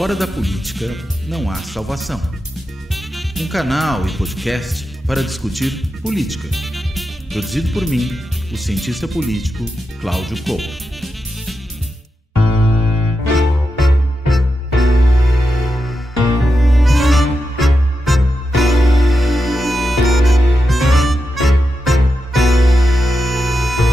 Fora da política não há salvação. Um canal e podcast para discutir política. Produzido por mim, o cientista político Cláudio Couto.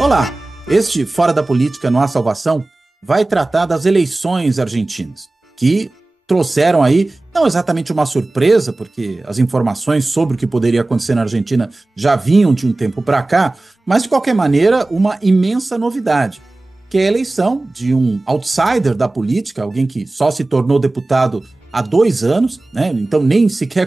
Olá, este Fora da Política Não Há Salvação vai tratar das eleições argentinas, que trouxeram aí, não exatamente uma surpresa, porque as informações sobre o que poderia acontecer na Argentina já vinham de um tempo para cá, mas de qualquer maneira, uma imensa novidade, que é a eleição de um outsider da política, alguém que só se tornou deputado há dois anos, né? então nem sequer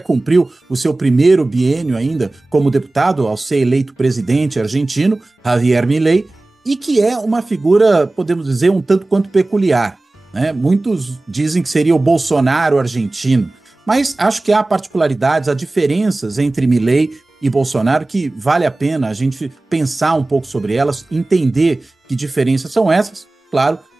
cumpriu o seu primeiro biênio ainda como deputado ao ser eleito presidente argentino, Javier Milei, e que é uma figura, podemos dizer, um tanto quanto peculiar. Né? Muitos dizem que seria o Bolsonaro argentino, mas acho que há particularidades, há diferenças entre Milley e Bolsonaro que vale a pena a gente pensar um pouco sobre elas, entender que diferenças são essas, claro,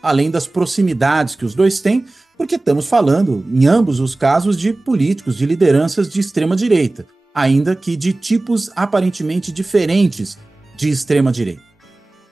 além das proximidades que os dois têm, porque estamos falando, em ambos os casos, de políticos, de lideranças de extrema direita, ainda que de tipos aparentemente diferentes de extrema direita.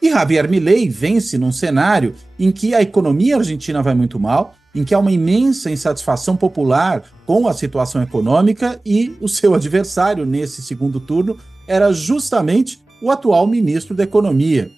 E Javier Milei vence num cenário em que a economia argentina vai muito mal, em que há uma imensa insatisfação popular com a situação econômica e o seu adversário nesse segundo turno era justamente o atual ministro da Economia.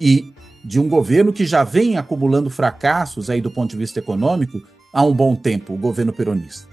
E de um governo que já vem acumulando fracassos aí do ponto de vista econômico há um bom tempo, o governo peronista.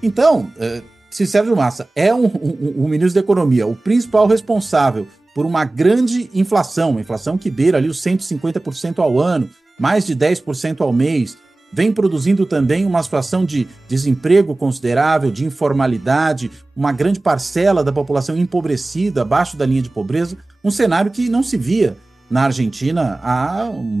Então, eh, se Sérgio Massa é um, um, um ministro da Economia, o principal responsável por uma grande inflação, inflação que beira ali os 150% ao ano, mais de 10% ao mês, vem produzindo também uma situação de desemprego considerável, de informalidade, uma grande parcela da população empobrecida, abaixo da linha de pobreza, um cenário que não se via na Argentina há um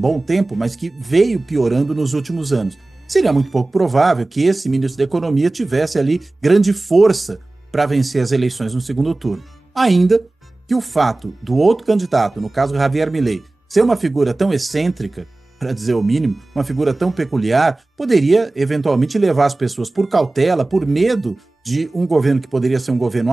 bom tempo, mas que veio piorando nos últimos anos. Seria muito pouco provável que esse ministro da Economia tivesse ali grande força para vencer as eleições no segundo turno. Ainda que o fato do outro candidato, no caso Javier Milei, ser uma figura tão excêntrica, para dizer o mínimo, uma figura tão peculiar, poderia eventualmente levar as pessoas por cautela, por medo de um governo que poderia ser um governo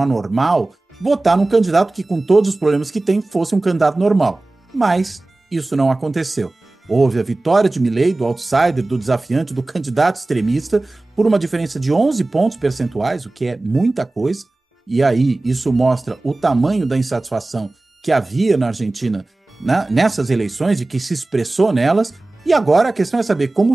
anormal, votar num candidato que, com todos os problemas que tem, fosse um candidato normal. Mas isso não aconteceu. Houve a vitória de Milley, do outsider, do desafiante, do candidato extremista, por uma diferença de 11 pontos percentuais, o que é muita coisa, e aí isso mostra o tamanho da insatisfação que havia na Argentina né, nessas eleições e que se expressou nelas. E agora a questão é saber como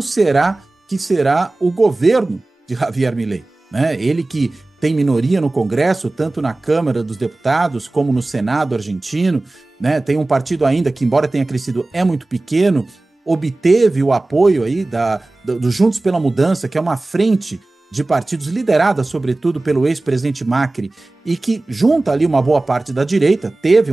será que será o governo de Javier Milei. Né? Ele que tem minoria no Congresso, tanto na Câmara dos Deputados como no Senado argentino, né? tem um partido ainda que, embora tenha crescido, é muito pequeno, obteve o apoio aí da, do, do Juntos pela Mudança, que é uma frente de partidos liderada, sobretudo, pelo ex-presidente Macri, e que junta ali uma boa parte da direita, teve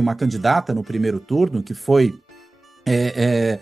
uma candidata no primeiro turno, que foi é, é,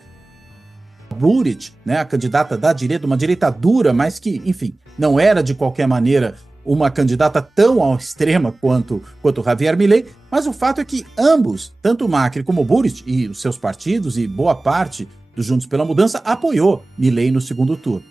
né, a candidata da direita, uma direita dura, mas que, enfim, não era de qualquer maneira uma candidata tão ao extrema quanto, quanto Javier Milei, mas o fato é que ambos, tanto Macri como Buric e os seus partidos e boa parte dos Juntos pela Mudança apoiou Milei no segundo turno.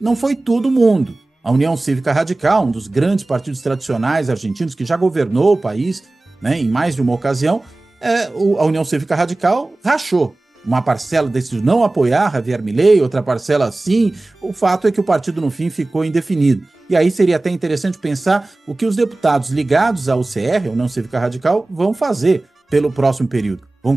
Não foi todo mundo. A União Cívica Radical, um dos grandes partidos tradicionais argentinos que já governou o país né, em mais de uma ocasião, é, o, a União Cívica Radical rachou. Uma parcela decidiu não apoiar Javier Milei, outra parcela sim. O fato é que o partido, no fim, ficou indefinido. E aí seria até interessante pensar o que os deputados ligados ao CR, União Cívica Radical, vão fazer pelo próximo período. Vão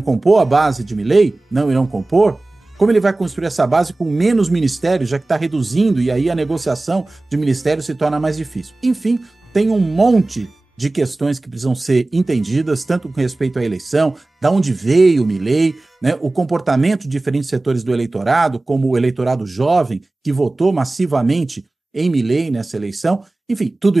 compor a base de Milei? Não irão compor? Como ele vai construir essa base com menos ministérios, já que está reduzindo e aí a negociação de ministérios se torna mais difícil? Enfim, tem um monte de questões que precisam ser entendidas, tanto com respeito à eleição, da onde veio o Milley, né, o comportamento de diferentes setores do eleitorado, como o eleitorado jovem, que votou massivamente em Milley nessa eleição. Enfim, tudo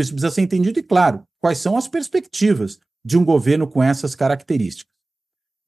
isso precisa ser entendido e, claro, quais são as perspectivas de um governo com essas características.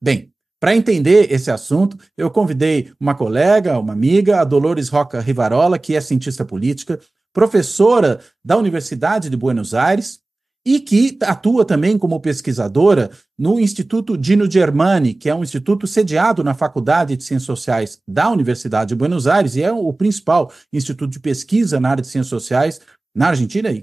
Bem, para entender esse assunto, eu convidei uma colega, uma amiga, a Dolores Roca Rivarola, que é cientista política, professora da Universidade de Buenos Aires e que atua também como pesquisadora no Instituto Dino Germani, que é um instituto sediado na Faculdade de Ciências Sociais da Universidade de Buenos Aires e é o principal instituto de pesquisa na área de ciências sociais na Argentina e,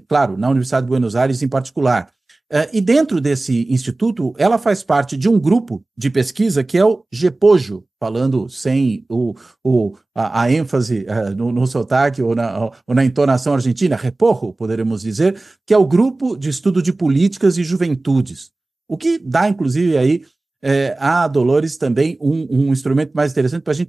claro, na Universidade de Buenos Aires em particular. Uh, e dentro desse instituto, ela faz parte de um grupo de pesquisa que é o GEPOJO, falando sem o, o, a, a ênfase uh, no, no sotaque ou na, ou na entonação argentina, reporro, poderemos dizer, que é o Grupo de Estudo de Políticas e Juventudes. O que dá, inclusive, aí é, a Dolores também um, um instrumento mais interessante para a gente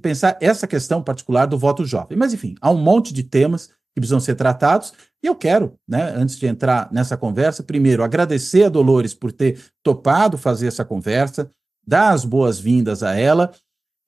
pensar essa questão particular do voto jovem. Mas, enfim, há um monte de temas que precisam ser tratados. E eu quero, né, antes de entrar nessa conversa, primeiro agradecer a Dolores por ter topado fazer essa conversa, dar as boas-vindas a ela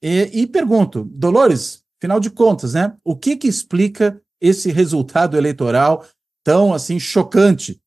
e, e, pergunto, Dolores, final de contas, né, o que que explica esse resultado eleitoral tão assim chocante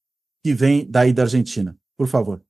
que vem daí da Argentina? Por favor.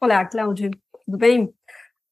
Olá, Cláudio, tudo bem?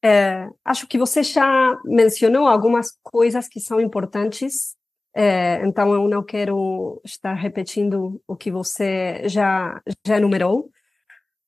É, acho que você já mencionou algumas coisas que são importantes é, então, eu não quero estar repetindo o que você já, já enumerou,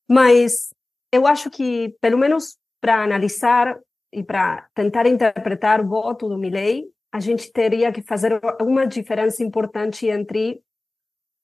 mas eu acho que, pelo menos para analisar e para tentar interpretar o voto do Milley, a gente teria que fazer uma diferença importante entre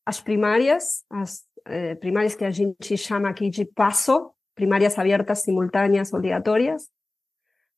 as primárias, as eh, primárias que a gente chama aqui de PASO, primárias abertas, simultâneas, obrigatórias,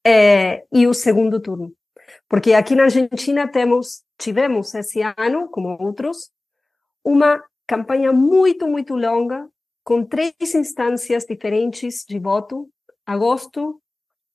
eh, e o segundo turno. Porque aqui na Argentina temos, tivemos esse ano, como outros, uma campanha muito, muito longa, com três instâncias diferentes de voto: agosto,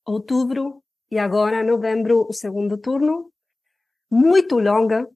outubro e agora novembro, o segundo turno. Muito longa,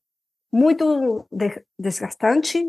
muito desgastante,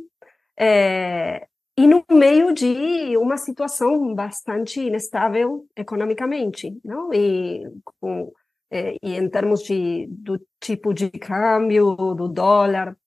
é, e no meio de uma situação bastante inestável economicamente, não? E com e em termos de, do tipo de câmbio, do dólar.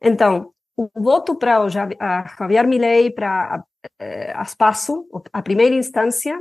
Então, o voto para o Javier Milei, para a, a Spasso, a primeira instância,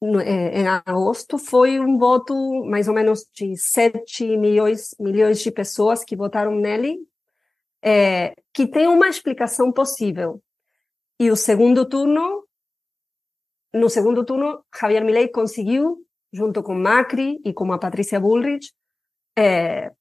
é, em agosto, foi um voto mais ou menos de 7 milhões, milhões de pessoas que votaram nele, é, que tem uma explicação possível. E o segundo turno, no segundo turno, Javier Milei conseguiu junto com Macri e com a Patrícia Bullrich, é,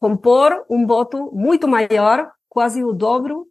compor um voto muito maior, quase o dobro,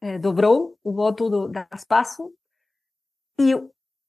é, dobrou o voto do, das e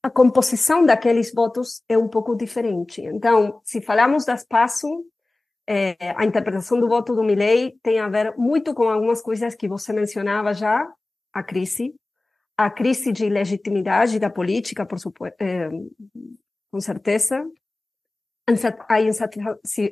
a composição daqueles votos é um pouco diferente. Então, se falamos das PASO, é, a interpretação do voto do Milley tem a ver muito com algumas coisas que você mencionava já, a crise, a crise de legitimidade da política, por supuesto, é, com certeza. A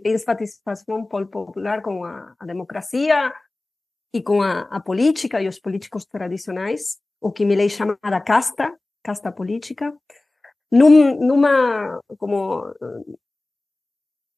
insatisfação popular com a, a democracia e com a, a, política e os políticos tradicionais, o que Milley chama da casta, casta política, num, numa como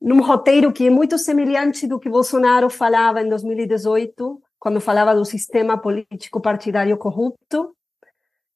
num roteiro que é muito semelhante do que Bolsonaro falava em 2018, quando falava do sistema político partidário corrupto,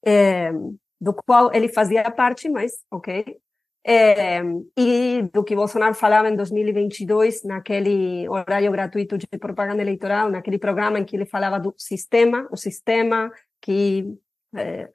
é, do qual ele fazia parte, mas ok, é, e do que Bolsonaro falava em 2022, naquele horário gratuito de propaganda eleitoral, naquele programa em que ele falava do sistema, o sistema que é,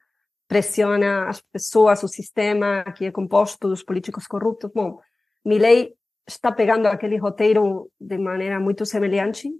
pressiona as pessoas, o sistema que é composto dos políticos corruptos. Bom, Milley está pegando aquele roteiro de maneira muito semelhante.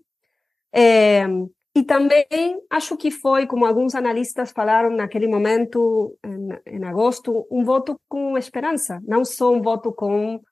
É, e também acho que foi, como alguns analistas falaram naquele momento, em, em agosto, um voto com esperança, não só um voto com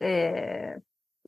é,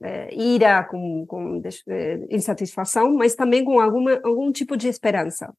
é, ira, com, com é, insatisfação, mas também com alguma, algum tipo de esperança.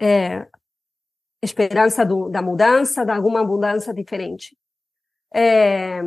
É, esperança do, da mudança, de alguma mudança diferente. É,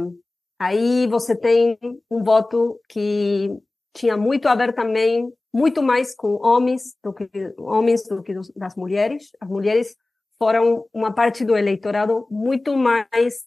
aí você tem um voto que tinha muito a ver também muito mais com homens do que homens do que das mulheres. As mulheres foram uma parte do eleitorado muito mais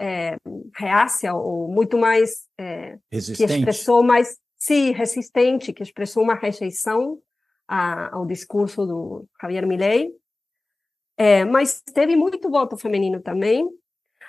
é, reácia ou muito mais é, que expressou mais sim resistente, que expressou uma rejeição a, ao discurso do Javier Milei. É, mas teve muito voto feminino também.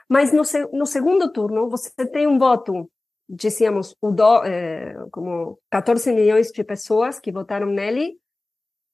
Mas no, no segundo turno você tem um voto dizíamos, do, eh, como 14 milhões de pessoas que votaram nele,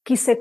que, se,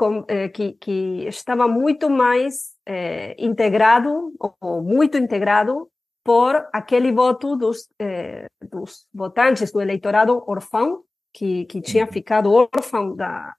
que, que estava muito mais eh, integrado, ou muito integrado, por aquele voto dos, eh, dos votantes do eleitorado órfão, que, que tinha ficado órfão da,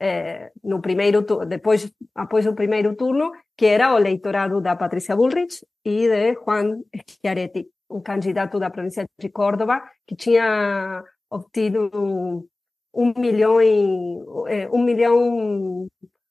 eh, no primeiro depois após o primeiro turno, que era o eleitorado da Patrícia Bullrich e de Juan Schiaretti, um candidato da província de Córdoba, que tinha obtido um milhão e é, um milhão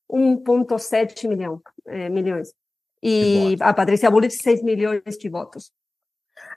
1,7 milhão, é, milhões. E a Patrícia Bullrich, 6 milhões de votos.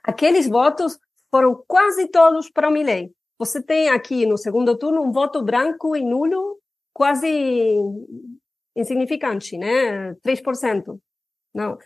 Aqueles votos foram quase todos para o Milley. Você tem aqui no segundo turno um voto branco e nulo quase insignificante, né? 3%. Não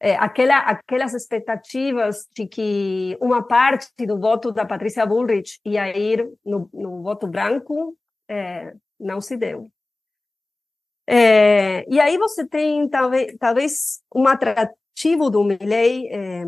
é, aquela, aquelas expectativas de que uma parte do voto da Patrícia Bullrich ia ir no, no voto branco é, não se deu. É, e aí você tem talvez, talvez um atrativo do Milley é,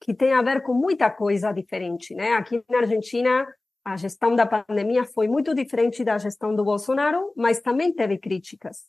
que tem a ver com muita coisa diferente, né? Aqui na Argentina a gestão da pandemia foi muito diferente da gestão do Bolsonaro, mas também teve críticas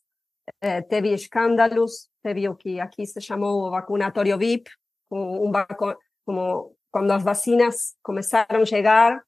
teve escândalos, teve o que aqui se chamou vacunatório VIP, um, como quando as vacinas começaram a chegar,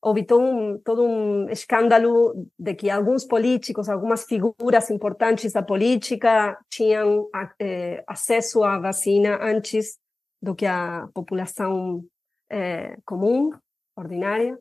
houve todo um, todo um escândalo de que alguns políticos, algumas figuras importantes da política tinham eh, acesso à vacina antes do que a população eh, comum, ordinária.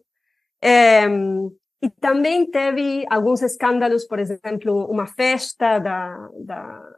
Eh, e também teve alguns escândalos, por exemplo, uma festa da, da,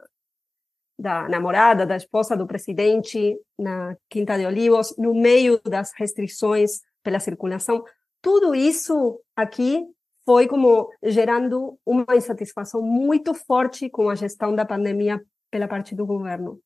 da namorada, da esposa do presidente na Quinta de Olivos, no meio das restrições pela circulação. Tudo isso aqui foi como gerando uma insatisfação muito forte com a gestão da pandemia pela parte do governo.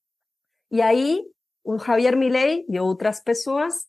E aí, o Javier Milei e outras pessoas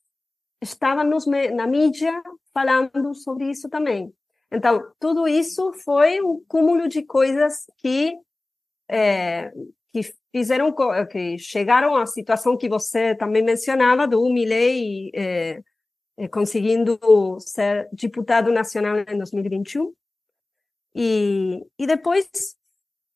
estavam nos, na mídia falando sobre isso também. Então, tudo isso foi um cúmulo de coisas que, é, que fizeram, que chegaram à situação que você também mencionava, do Milley é, é, conseguindo ser deputado nacional em 2021. E, e depois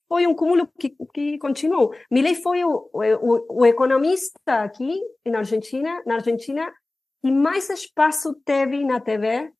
foi um cúmulo que, que continuou. Milley foi o, o, o economista aqui na Argentina, na Argentina que mais espaço teve na TV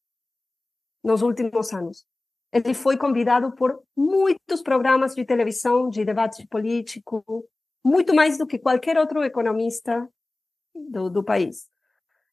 nos últimos anos. Ele foi convidado por muitos programas de televisão, de debate político, muito mais do que qualquer outro economista do, do país.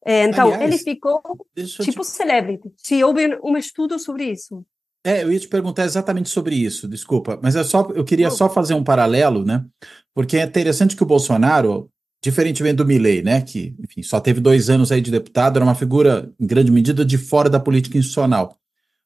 Então, Aliás, ele ficou tipo te... celebrity. Se houve um estudo sobre isso. É, eu ia te perguntar exatamente sobre isso, desculpa, mas é só, eu queria só fazer um paralelo, né? Porque é interessante que o Bolsonaro, Diferentemente do Milley, né, que, enfim, só teve dois anos aí de deputado, era uma figura, em grande medida, de fora da política institucional.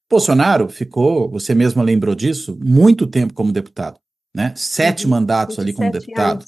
Bolsonaro ficou, você mesma lembrou disso, muito tempo como deputado, né? Sete mandatos ali como deputado.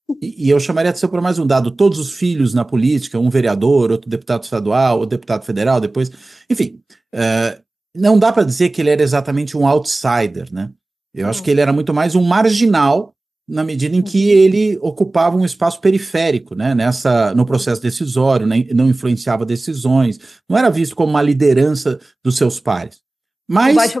E, e, eu chamaria de ser por mais um dado, todos os filhos na política, um vereador, outro deputado estadual, outro deputado federal, depois, enfim, uh, não dá para dizer que ele era exatamente um outsider, né? Eu acho que ele era muito mais um marginal na medida em que uhum. ele ocupava um espaço periférico, né, nessa, no processo decisório, né, não influenciava decisões, não era visto como uma liderança dos seus pares. Mas, o baixo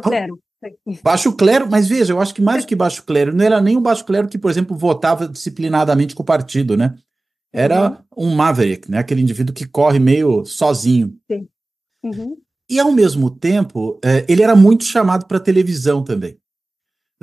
clero. Baixo clero, mas veja, eu acho que mais do que baixo clero, não era nem o baixo clero que, por exemplo, votava disciplinadamente com o partido, né? Era uhum. um maverick, né? Aquele indivíduo que corre meio sozinho. Sim. Uhum. E, ao mesmo tempo, é, ele era muito chamado para televisão também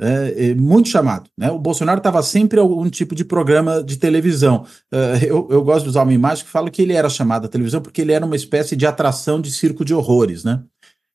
é, muito chamado. Né? O Bolsonaro estava sempre em algum tipo de programa de televisão. Uh, eu, eu, gosto de usar uma imagem que fala que ele era chamado à televisão porque ele era uma espécie de atração de circo de horrores. Né?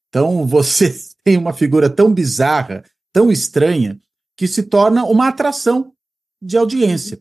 Então você tem uma figura tão bizarra, tão estranha, que se torna uma atração de audiência.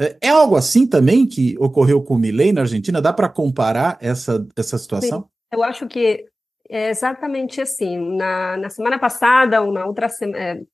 É, é algo assim também que ocorreu com o Milley na Argentina? Dá para comparar essa, essa situação? Eu acho que é exatamente assim. Na, na semana passada, ou na outra semana,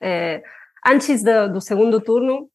é, antes do, do segundo turno,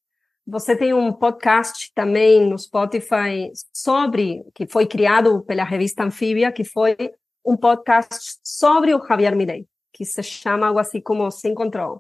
você tem um podcast também no Spotify sobre que foi criado pela revista Anfíbia, que foi um podcast sobre o Javier Milei, que se chama algo assim como Sem Controle.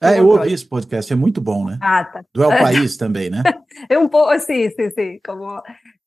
É, eu ouvi esse podcast, é muito bom, né? Ah, tá. Do El País também, né? é um pouco, sim, sim, sim, como...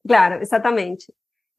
Claro, exatamente.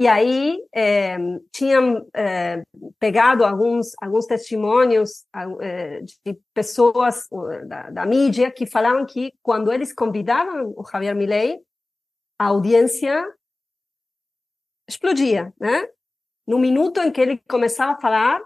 E aí é, tinham é, pegado alguns, alguns testemunhos é, de pessoas da, da, mídia que falavam que quando eles convidavam o Javier Milei, a audiência explodia, né? No minuto em que ele começava a falar,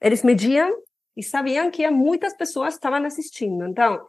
eles mediam e sabiam que muitas pessoas estavam assistindo. Então,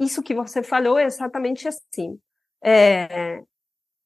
isso que você falou é exatamente assim. É,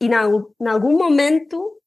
e na, em algum momento,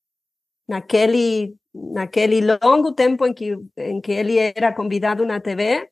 naquele naquele longo tempo em que em que ele era convidado na TV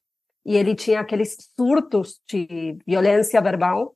e ele tinha aqueles surtos de violência verbal,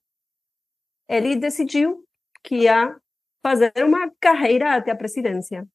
ele decidiu que ia fazer uma carreira até a presidência.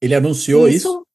Ele anunciou isso? isso?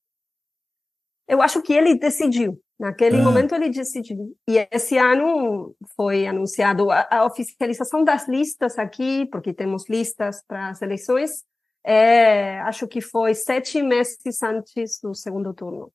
Eu acho que ele decidiu. Naquele ah. momento ele decidiu. E esse ano foi anunciado a, a, oficialização das listas aqui, porque temos listas para as eleições. É, acho que foi sete meses antes do segundo turno.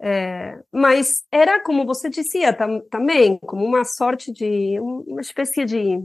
É, mas era, como você dizia tam, também, como uma sorte de, uma espécie de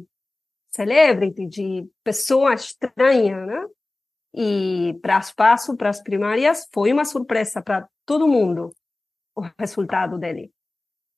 celebrity, de pessoa estranha, né? E para as passo, para as primárias, foi uma surpresa para todo mundo o resultado dele.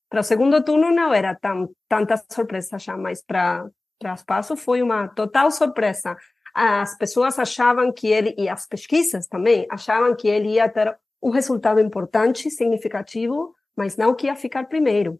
Para o segundo turno não era tão, tanta surpresa já, mas para as passo foi uma total surpresa. As pessoas achavam que ele, e as pesquisas também, achavam que ele ia ter um resultado importante, significativo, mas não que ia ficar primeiro.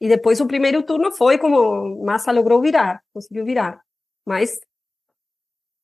E depois o primeiro turno foi como Massa logrou virar, conseguiu virar. Mas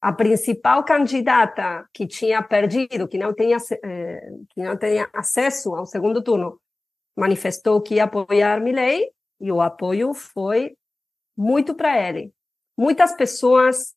a principal candidata que tinha perdido, que não tinha, eh, que não tinha acesso ao segundo turno, manifestou que ia apoiar Milley e o apoio foi muito para ele. Muitas pessoas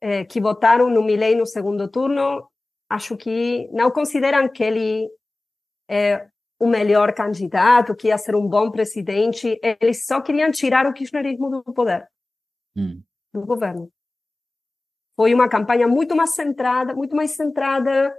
eh, que votaram no Milley no segundo turno, acho que não consideram que ele é o melhor candidato, que ia ser um bom presidente, eles só queriam tirar o kirchnerismo do poder, hum. do governo. Foi uma campanha muito mais centrada, muito mais centrada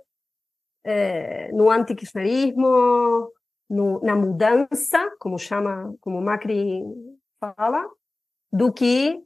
é, no antikirchnerismo, na mudança, como chama, como Macri fala, do que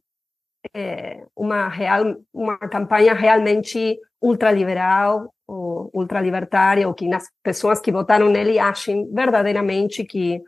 é, uma real, uma campanha realmente ultraliberal ou ultralibertária, ou que as pessoas que votaram nele achem verdadeiramente que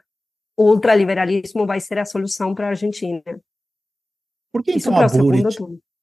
o ultraliberalismo vai ser a solução para a Argentina. Por que Isso então a Burit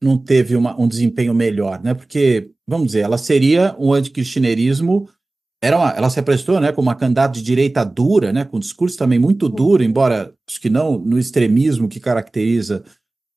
não teve uma, um desempenho melhor, né? Porque, vamos dizer, ela seria um anticristinerismo, era uma, ela se apresentou né, como uma candidata de direita dura, né, com um discurso também muito duro, embora acho que não no extremismo que caracteriza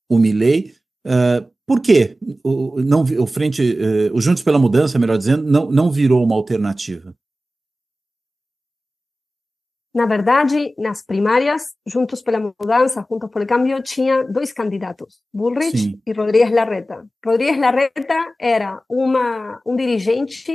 o Milley. Uh, por quê? O, não, o Frente, uh, o Juntos pela Mudança, melhor dizendo, não, não virou uma alternativa? Na verdade, nas primárias, Juntos pela Mudança, Juntos pelo Cambio, tinha dois candidatos, Bullrich Sim. e Rodrigues Larreta. Rodrigues Larreta era uma, um dirigente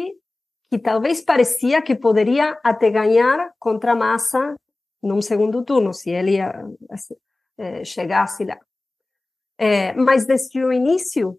que talvez parecia que poderia até ganhar contra Massa num segundo turno, se ele eh, chegasse lá. É, mas desde o início,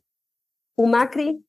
o Macri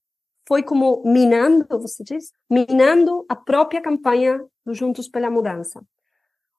foi como minando, você diz, minando a própria campanha do Juntos pela Mudança.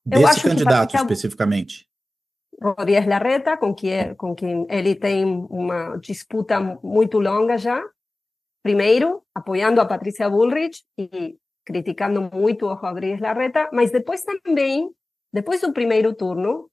Desse candidato especificamente? Rodrigues Larreta, com quem, com quem ele tem uma disputa muito longa já. Primeiro, apoiando a Patrícia Bullrich e criticando muito o Rodrigues Larreta, mas depois também, depois do primeiro turno,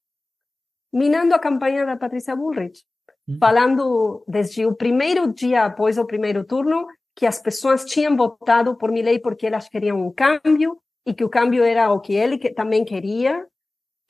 minando a campanha da Patrícia Bullrich. Hum. Falando desde o primeiro dia após o primeiro turno que as pessoas tinham votado por Milley porque elas queriam um câmbio e que o câmbio era o que ele que, também queria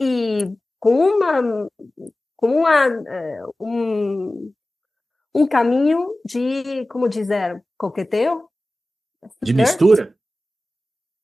e com uma com uma um um caminho de como dizer coquetel de mistura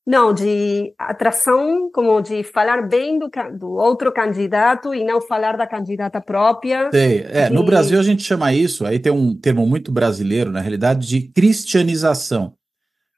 não, de atração, como de falar bem do, do outro candidato e não falar da candidata própria. Sei. É, No Brasil a gente chama isso, aí tem um termo muito brasileiro, na realidade, de cristianização.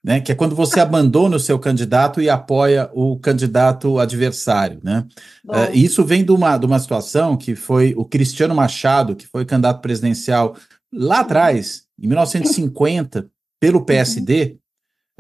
Né, que é quando você abandona o seu candidato e apoia o candidato adversário. Né? Uh, isso vem de uma, de uma situação que foi o Cristiano Machado, que foi candidato presidencial lá atrás, em 1950, pelo PSD,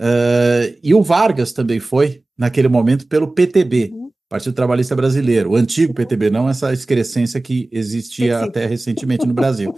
Uh, e o Vargas também foi, naquele momento, pelo PTB, uhum. Partido Trabalhista Brasileiro, o antigo PTB, não essa excrescência que existia até recentemente no Brasil.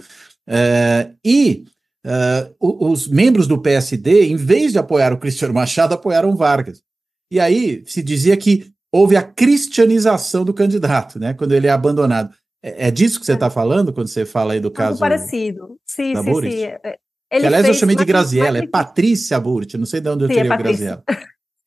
Uh, e uh, os membros do PSD, em vez de apoiar o Cristiano Machado, apoiaram Vargas. E aí se dizia que houve a cristianização do candidato, né? Quando ele é abandonado. É, é disso que você está falando quando você fala aí do caso? parecido. Sim, sim, sim. É, ele que, aliás, eu chamei de Graziella, é Patrícia Burti, não sei de onde eu sim, tirei é o Graziella.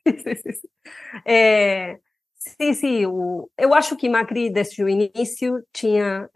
é, sim, sim. O, eu acho que Macri, desde o início, tinha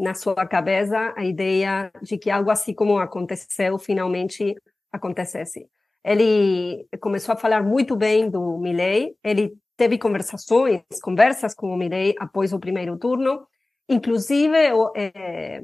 na sua cabeça a ideia de que algo assim como aconteceu finalmente acontecesse. Ele começou a falar muito bem do Milley, ele teve conversações, conversas com o Milley após o primeiro turno, inclusive eu, é,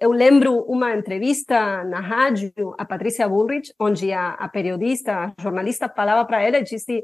eu lembro uma entrevista na rádio a Patrícia Bullrich, onde a, a periodista, a jornalista falava para ela e disse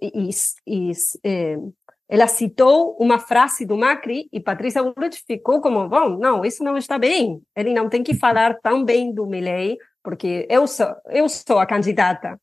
e, e, e, é, ela citou uma frase do Macri e Patrícia Bullrich ficou como, bom, não, isso não está bem. Ele não tem que falar tão bem do Milley, porque eu sou, eu sou a candidata.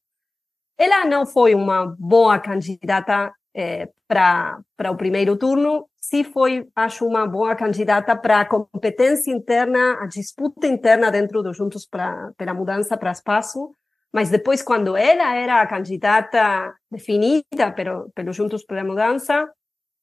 Ela não foi uma boa candidata é, para o primeiro turno, se foi, acho, uma boa candidata para a competência interna, a disputa interna dentro do Juntos pra, pela Mudança para Espaço, mas depois, quando ela era a candidata definida pelo, pelo Juntos pela Mudança,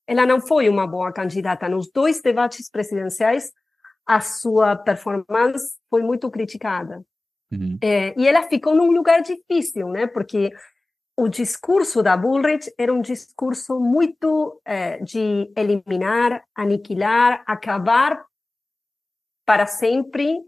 ela não foi uma boa candidata. Nos dois debates presidenciais, a sua performance foi muito criticada. Uhum. É, e ela ficou num lugar difícil, né? Porque o discurso da Bullrich era um discurso muito é, de eliminar, aniquilar, acabar para sempre,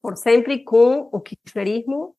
por sempre, com o kirchnerismo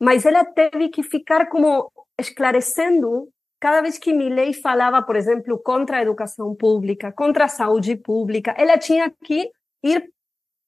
mas ela teve que ficar como esclarecendo cada vez que Milley falava, por exemplo, contra a educação pública, contra a saúde pública, ela tinha que ir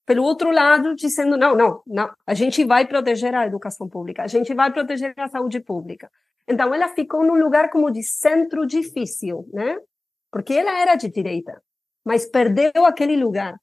pelo outro lado dizendo não, não, não, a gente vai proteger a educação pública, a gente vai proteger a saúde pública. Então ela ficou num lugar como de centro difícil, né? Porque ela era de direita, mas perdeu aquele lugar.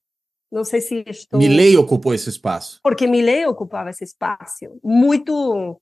Não sei se estou. Milley ocupou esse espaço. Porque Milley ocupava esse espaço muito.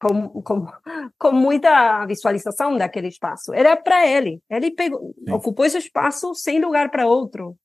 Com, com, com muita visualização daquele espaço. Era para ele. Ele pegou, ocupou esse espaço sem lugar para outro.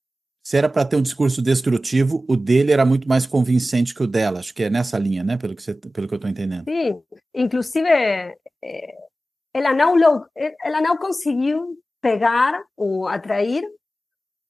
Se era para ter um discurso destrutivo, o dele era muito mais convincente que o dela. Acho que é nessa linha, né? Pelo que, você, pelo que eu estou entendendo. Sim. Inclusive, é, ela, não, ela não conseguiu pegar ou atrair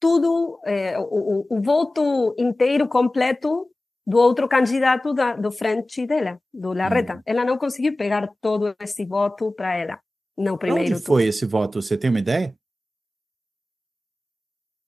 tudo, é, o, o, voto inteiro completo do outro candidato da, do frente dela, do Larreta. Hum. Ela não conseguiu pegar todo esse voto para ela no primeiro Onde foi esse voto? Você tem uma ideia?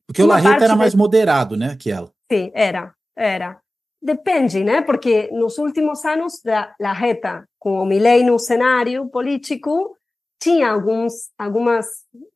Porque uma o Larreta era mais de... moderado, né, que ela. Sim, era, era. Depende, né? Porque nos últimos anos, a Larreta, com o Milei no cenário político, tinha alguns, algumas,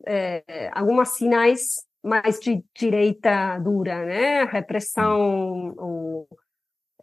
eh, algumas sinais mais de direita dura, né? Repressão, ou,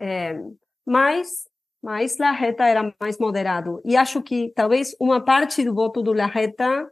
é, mas, mas Larreta era mais moderado. E acho que talvez uma parte do voto do Larreta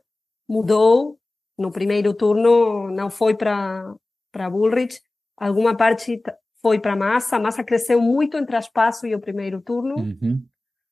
mudou no primeiro turno, não foi para para Bullrich, alguma parte foi para Massa. Massa cresceu muito entre as Passo e o primeiro turno. Uhum.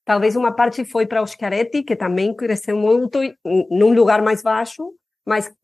Talvez uma parte foi para Schiaretti, que também cresceu muito, num lugar mais baixo mas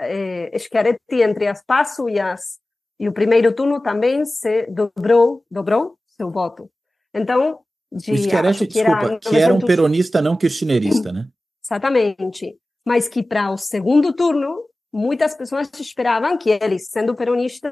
é, Schiaretti entre as PASSO e, as, e o primeiro turno também se dobrou, dobrou seu voto. Então, de, Schiaretti, que desculpa, era, que era um peronista não kirchnerista, né? Exatamente. Mas que para o segundo turno, muitas pessoas esperavam que ele, sendo peronista,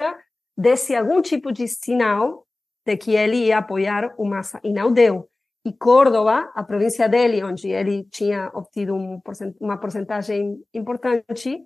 desse algum tipo de sinal de que ele ia apoiar o Massa, e não deu e Córdoba, a província dele, onde ele tinha obtido um, uma porcentagem importante,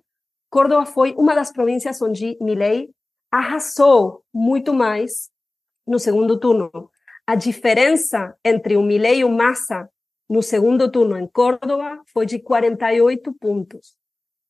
Córdoba foi uma das províncias onde Milei arrasou muito mais no segundo turno. A diferença entre o Milei e o Massa no segundo turno em Córdoba foi de 48 pontos.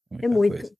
Muita é muito. Coisa.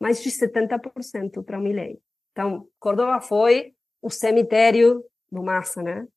Mais de 70% para o Milei. Então, Córdoba foi o cemitério do Massa, né?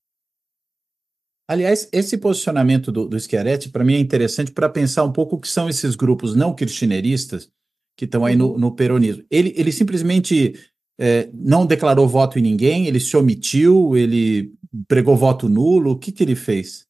Aliás, esse posicionamento do, do Schiaretti, para mim, é interessante para pensar um pouco o que são esses grupos não kirchneristas que estão aí no, uhum. no, peronismo. Ele, ele simplesmente é, não declarou voto em ninguém, ele se omitiu, ele pregou voto nulo. O que, que ele fez?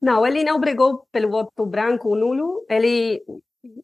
Não, ele não pregou pelo voto branco ou nulo, ele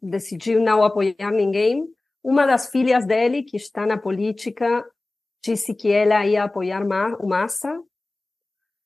decidiu não apoiar ninguém. Uma das filhas dele, que está na política, disse que ela ia apoiar o Massa,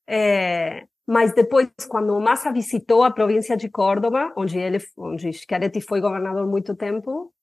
é, mas depois, quando Massa visitou a província de Córdoba, onde ele, onde Schiaretti foi governador muito tempo,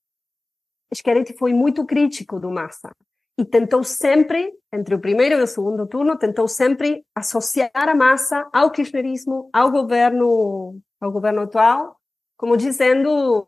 Schiaretti foi muito crítico do Massa e tentou sempre, entre o primeiro e o segundo turno, tentou sempre associar a Massa ao kirchnerismo, ao governo, ao governo atual, como dizendo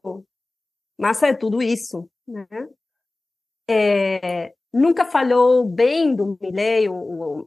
Massa é tudo isso, né? É, nunca falou bem do Milley,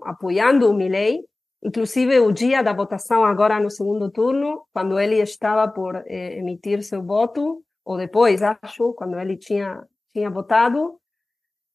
apoiando o Milley, inclusive o dia da votação agora no segundo turno, quando ele estava por eh, emitir seu voto, ou depois, acho, quando ele tinha tinha votado,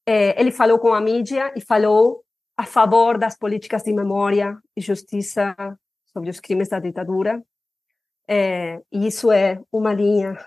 eh, ele falou com a mídia e falou a favor das políticas de memória e justiça sobre os crimes da ditadura. Eh, e isso é uma linha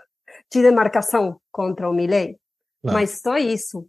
de demarcação contra o Milley. Mas só isso.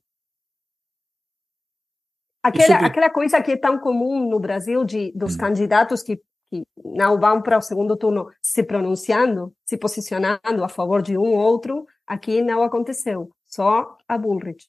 Aquela, sobre... aquela coisa que é tão comum no Brasil de dos hum. candidatos que, que não vão para o segundo turno se pronunciando, se posicionando a favor de um ou outro, aqui não aconteceu. Só a Bullrich.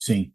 Sim,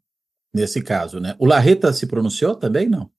nesse caso, né? O Larreta se pronunciou também, não?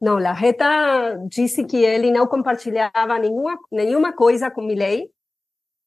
Não, Larreta disse que ele não compartilhava nenhuma, nenhuma coisa com Milley,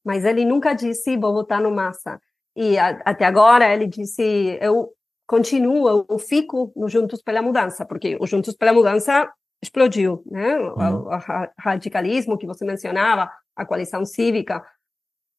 mas ele nunca disse vou votar no Massa. E a, até agora ele disse eu continuo, eu fico no Juntos pela Mudança, porque o Juntos pela Mudança explodiu, né? Uhum. O, o, radicalismo que você mencionava, a coalição cívica,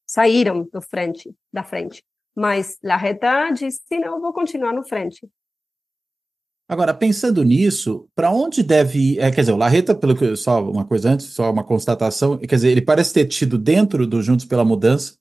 saíram do frente, da frente. Mas Larreta disse, não, vou continuar no frente. Agora, pensando nisso, para onde deve ir? É, quer dizer, o Larreta, pelo que só uma coisa antes, só uma constatação, quer dizer, ele parece ter tido dentro do Juntos pela Mudança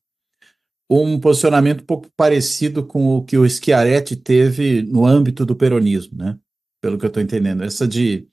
um posicionamento um pouco parecido com o que o Schiaretti teve no âmbito do peronismo, né? Pelo que eu estou entendendo, essa de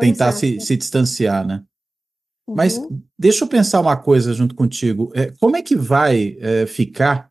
tentar é. se, se distanciar, né? Uhum. Mas deixa eu pensar uma coisa junto contigo. É, como é que vai é, ficar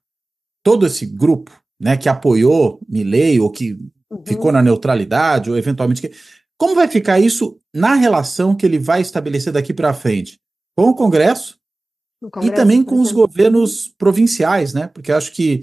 todo esse grupo, né, que apoiou Milley ou que uhum. ficou na neutralidade ou eventualmente como vai ficar isso na relação que ele vai estabelecer daqui para frente com o Congresso, Congresso, e também com os governos provinciais, né? Porque acho que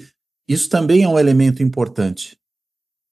isso também é um elemento importante.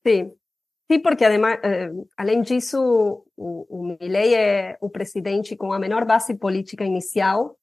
Sim, sim, porque eh, além disso, o, o Milley é o presidente com a menor base política inicial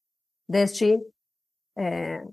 desde eh,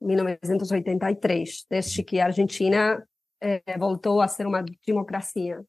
1983, desde que a Argentina eh, voltou a ser uma democracia.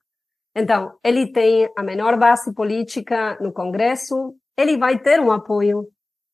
Então, ele tem a menor base política no Congresso, ele vai ter um apoio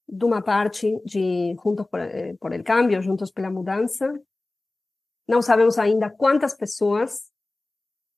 de uma parte de Juntos por, eh, por el Cambio, Juntos pela Mudança. Não sabemos ainda quantas pessoas.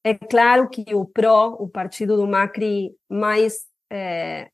É claro que o PRO, o partido do Macri mais é,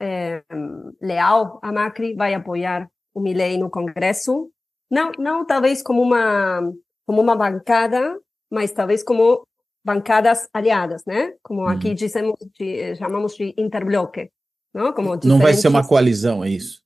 é, leal a Macri, vai apoiar o Milley no Congresso, não, não talvez como uma como uma bancada, mas talvez como bancadas aliadas, né? Como uhum. aqui dizemos, de, chamamos de interbloque, não? Como diferentes... Não vai ser uma coalizão, é isso?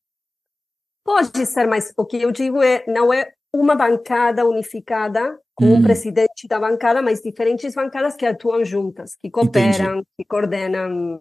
Pode ser, mas o que eu digo é não é uma bancada unificada com um hum. presidente da bancada, mas diferentes bancadas que atuam juntas, que cooperam, Entendi. que coordenam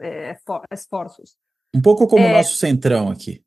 é, esforços. Um pouco como o é... nosso centrão aqui.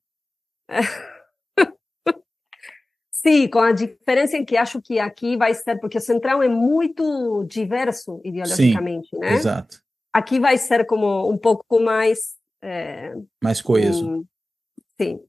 Sim, com a diferença em que acho que aqui vai ser, porque o Centrão é muito diverso ideologicamente, Sim, né? Exato. Aqui vai ser como um pouco mais. É, mais coeso. Um, sim,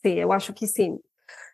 sim, eu acho que sim.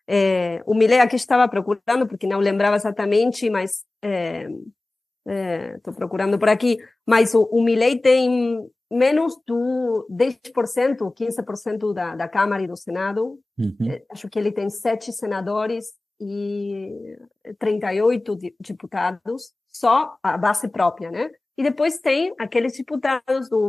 É, o Milei aqui estava procurando, porque não lembrava exatamente, mas estou é, procurando por aqui. Mas o, o Milei tem menos do 10%, 15% da, da Câmara e do Senado. Uhum. Eh, acho que ele tem sete senadores e 38 deputados, só a base própria, né? E depois tem aqueles deputados do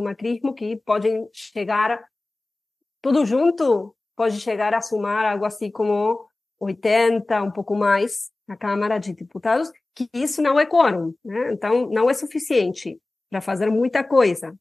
macrismo que podem chegar, tudo junto, pode chegar a somar algo assim como 80, um pouco mais, na Câmara de Deputados, que isso não é quórum, né? Então, não é suficiente para fazer muita coisa.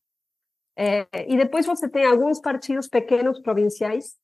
É, e depois você tem alguns partidos pequenos provinciais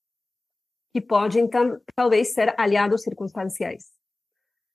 que podem, talvez, ser aliados circunstanciais.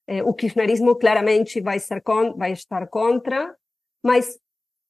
É, o kirchnerismo claramente vai, ser con vai estar contra, mas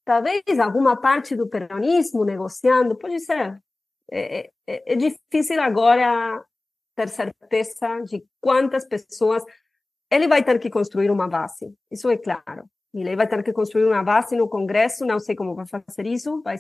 talvez alguma parte do peronismo negociando, pode ser. É, é, é difícil agora ter certeza de quantas pessoas. Ele vai ter que construir uma base, isso é claro. Milei vai ter que construir uma base no Congresso, não sei como vai fazer isso, vai,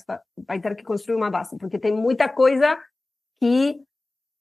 vai ter que construir uma base, porque tem muita coisa que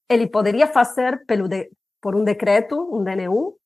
ele poderia fazer pelo de, por um decreto, um DNU.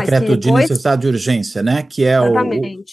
Decreto depois, de necessidade de urgência, né? Que é o,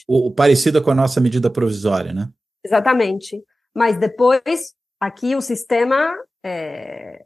o, o, parecido com a nossa medida provisória, né? Exatamente. Mas depois, aqui o sistema é,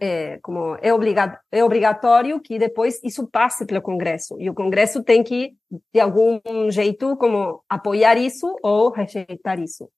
é, como é, obrigado, é obrigatório que depois isso passe pelo Congresso e o Congresso tem que de algum jeito como apoiar isso ou rejeitar isso.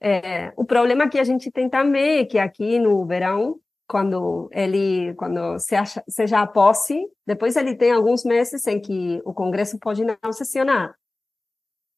É, o problema que a gente tem também é que aqui no verão, quando ele, quando seja, seja a posse, depois ele tem alguns meses em que o Congresso pode não sessionar,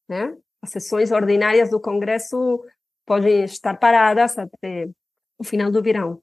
né? As sessões ordinárias do Congresso podem estar paradas até o final do verão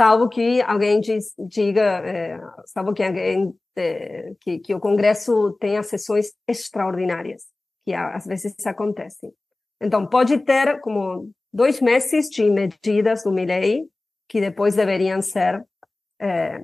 salvo que alguém diz, diga, é, salvo que alguém é, que, que o Congresso tenha sessões extraordinárias, que às vezes acontecem. Então, pode ter como dois meses de medidas do Milley que depois deveriam ser é,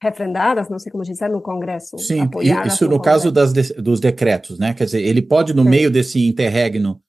refrendadas, não sei como dizer, no Congresso. Sim, isso no, no caso das, dos decretos, né? Quer dizer, ele pode, no Sim. meio desse interregno,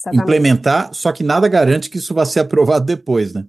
Exatamente. implementar, só que nada garante que isso vá ser aprovado depois, né?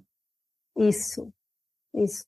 Isso. Isso.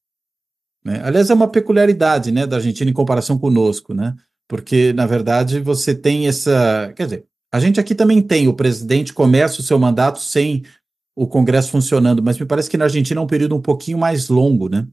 Né? Aliás, é uma peculiaridade né, da Argentina em comparação conosco, né? Porque, na verdade, você tem essa. Quer dizer, a gente aqui também tem, o presidente começa o seu mandato sem o Congresso funcionando, mas me parece que na Argentina é um período um pouquinho mais longo, né?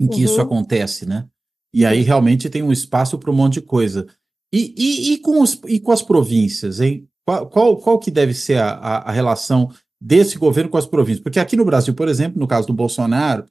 Em que uhum. isso acontece, né? E aí realmente tem um espaço para um monte de coisa. E, e, e, com os, e com as províncias, hein? Qual, qual, qual que deve ser a, a, a relação desse governo com as províncias? Porque aqui no Brasil, por exemplo, no caso do Bolsonaro,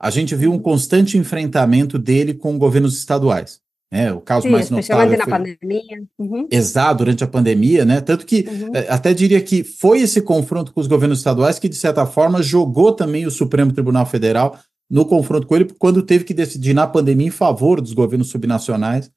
a gente viu um constante enfrentamento dele com governos estaduais. Né? O caso Sim, mais notável na pandemia. Uhum. Exato, durante a pandemia, né? Tanto que uhum. Eh, até diria que foi esse confronto com os governos estaduais que, de certa forma, jogou também o Supremo Tribunal Federal no confronto com ele, quando teve que decidir na pandemia em favor dos governos subnacionais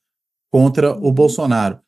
contra o uhum. Bolsonaro.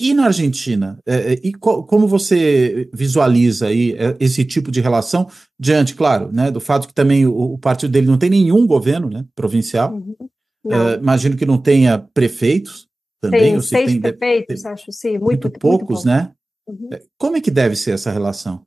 E na Argentina, é, é, e co como você visualiza aí esse tipo de relação diante, claro, né, do fato que também o, o partido dele não tem nenhum governo, né, provincial. Uhum. É, imagino que não tenha prefeitos também. Tem seis tem, prefeitos, tem, acho, sim, muito, muito poucos, muito né? Uhum. Como é que deve ser essa relação?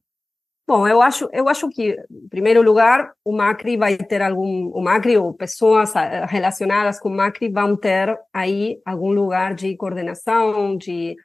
Bom, eu acho, eu acho que, em primeiro lugar, o Macri vai ter algum, o Macri ou pessoas eh, relacionadas com o Macri vão ter aí algum lugar de coordenação, de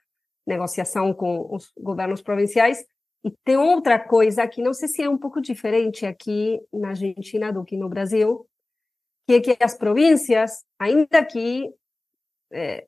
negociação com os governos provinciais. E tem outra coisa que não sei se é um pouco diferente aqui na Argentina do que no Brasil, que é que as províncias, ainda que é,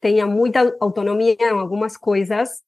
tenha muita autonomia em algumas coisas,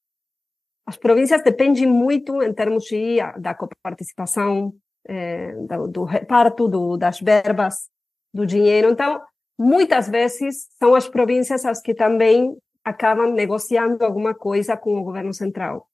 as províncias dependem muito em termos de, da coparticipação, é, do, do, reparto do, das verbas, do dinheiro. Então, muitas vezes são as províncias as que também acabam negociando alguma coisa com o governo central.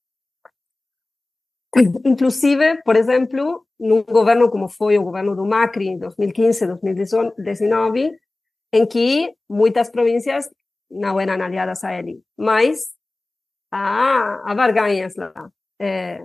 Inclusive, por exemplo, num governo como foi o governo do Macri em 2015, 2019, em que muitas províncias não eram aliadas a ele, mas há, há barganhas lá. É,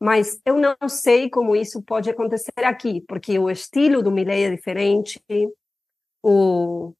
mas eu não sei como isso pode acontecer aqui, porque o estilo do Milley é diferente, o,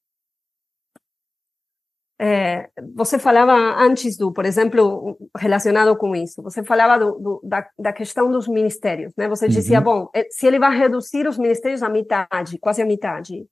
é, você falava antes do, por exemplo, relacionado com isso, você falava do, do, da, da, questão dos ministérios, né? Você dizia, uhum. bom, é, se ele vai reduzir os ministérios à metade, quase à metade,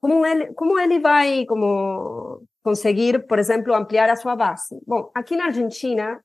como ele, como ele vai como conseguir, por exemplo, ampliar a sua base? Bom, aqui na Argentina,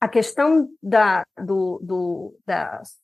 a questão da, do, do, das,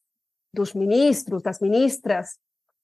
dos ministros, das ministras,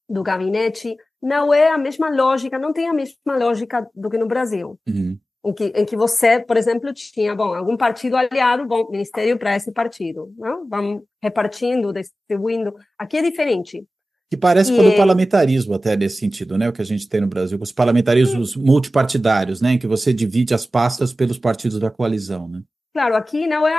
do gabinete, não é a mesma lógica, não tem a mesma lógica do que no Brasil. Uhum. Em, que, em que você, por exemplo, tinha, bom, algum partido aliado, bom, ministério para esse partido, não? vamos repartindo, distribuindo. Aqui é diferente. Que parece e com o parlamentarismo até nesse sentido, né? O que a gente tem no Brasil, os parlamentarismos multipartidários, né? Em que você divide as pastas pelos partidos da coalizão, né? Claro, aqui não é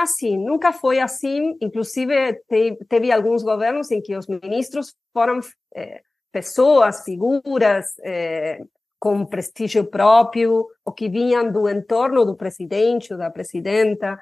assim, nunca foi assim. Inclusive, teve, teve alguns governos em que os ministros foram é, pessoas, figuras é, com prestígio próprio, ou que vinham do entorno do presidente ou da presidenta.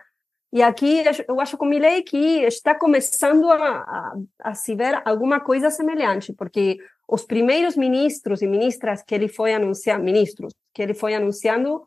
E aqui eu acho com Milei que está começando a, a, a, se ver alguma coisa semelhante, porque os primeiros ministros e ministras que ele foi anunciando, ministros que ele foi anunciando,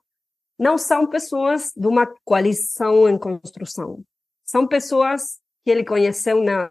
não são pessoas de uma coalição em construção. São pessoas que ele conheceu na,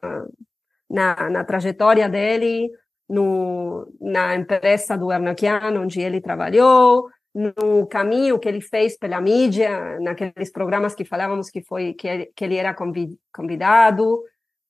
na, na trajetória dele, no, na empresa do Ernakian, onde ele trabalhou, no caminho que ele fez pela mídia, naqueles programas que falávamos que foi que ele, que ele era convidado.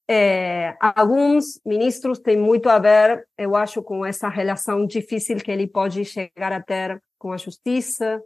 É, alguns ministros têm muito a ver, eu acho, com essa relação difícil que ele pode chegar a ter com a justiça.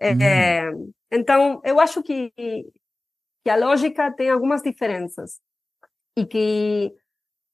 É, hum. Então, eu acho que, que a lógica tem algumas diferenças e que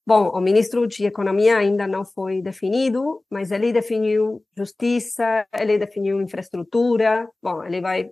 Bom, o ministro de Economia ainda não foi definido, mas ele definiu justiça, ele definiu infraestrutura. Bom, ele vai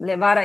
levar a,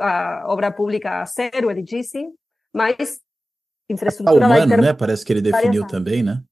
a obra pública a sério, ele disse, mas infraestrutura Capital humano, ter... né? Parece que ele definiu também, né?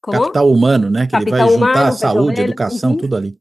Como? Capital humano, né? Que Capital ele vai juntar humano, saúde, educação, uhum. tudo ali.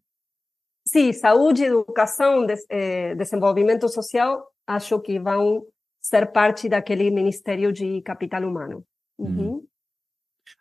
Sim, saúde, educação, des, eh, desenvolvimento social, acho que vão ser parte daquele Ministério de Capital Humano. Uhum. Hum.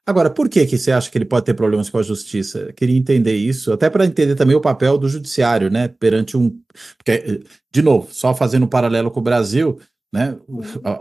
Agora, por que, que você acha que ele pode ter problemas com a justiça? Eu queria entender isso, até para entender também o papel do judiciário, né? Perante um. Porque, de novo, só fazendo um paralelo com o Brasil, né?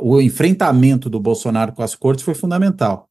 O, o enfrentamento do Bolsonaro com as cortes foi fundamental.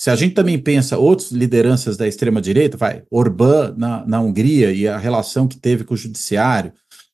Se a gente também pensa outras lideranças da extrema-direita, vai, Orbán na, na Hungria e a relação que teve com o judiciário,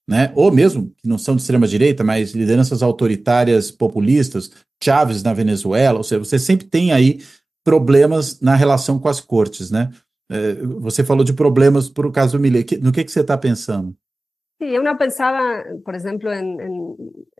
né? ou mesmo que não são de extrema-direita, mas lideranças autoritárias populistas, Chávez na Venezuela, ou seja, você sempre tem aí problemas na relação com as cortes, né? É, você falou de problemas por caso do Milley. No que, que você está pensando? Sim, eu não pensava, por exemplo, em, em,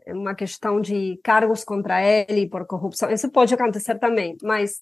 em, uma questão de cargos contra ele por corrupção. Isso pode acontecer também, mas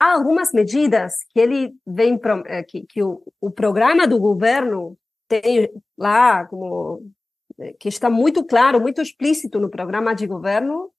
há algumas medidas que ele vem eh, que, que o, o programa do governo tem lá como eh, que está muito claro, muito explícito no programa de governo,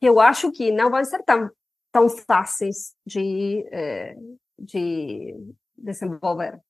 que eu acho que não vão ser tão tão fáceis de, eh, de desenvolver.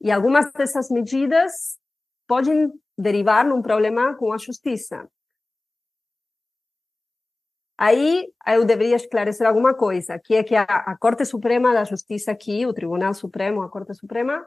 E algumas dessas medidas podem derivar num problema com a justiça. Aí eu deveria esclarecer alguma coisa, que é que a, a Corte Suprema da Justiça aqui, o Tribunal Supremo, a Corte Suprema,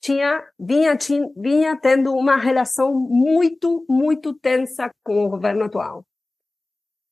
tinha vinha, tinha, vinha tendo uma relação muito, muito tensa com o governo atual.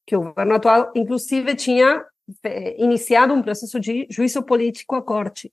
Que o governo atual, inclusive, tinha iniciado um processo de juízo político à corte.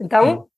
Então,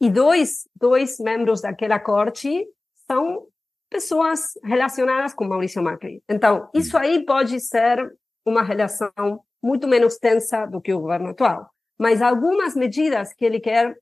e dois, dois membros daquela corte são pessoas relacionadas com Maurício Macri. Então, isso aí pode ser uma relação muito menos tensa do que o governo atual. Mas algumas medidas que ele quer,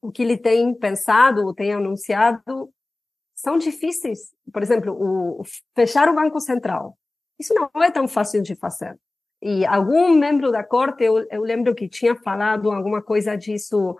o que ele tem pensado, ou tem anunciado, são difíceis. Por exemplo, o, fechar o Banco Central. Isso não é tão fácil de fazer. E algum membro da corte, eu, eu lembro que tinha falado alguma coisa disso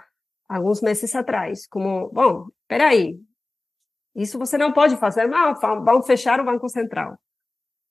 alguns meses atrás, como, bom, peraí, isso você não pode fazer, não, vão fechar o Banco Central.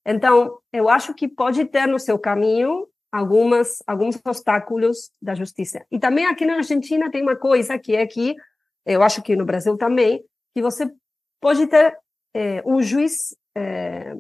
Então, eu acho que pode ter no seu caminho algumas alguns obstáculos da justiça. E também aqui na Argentina tem uma coisa que é que, eu acho que no Brasil também, que você pode ter é, um juiz é,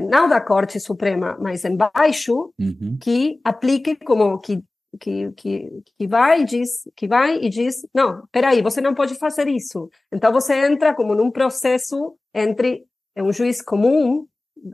não da Corte Suprema, mas embaixo, uhum. que aplique como que que, que, que vai e diz que vai e diz não, peraí, você não pode fazer isso. Então você entra como num processo entre um juiz comum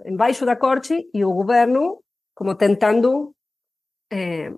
embaixo da corte e o governo como tentando é,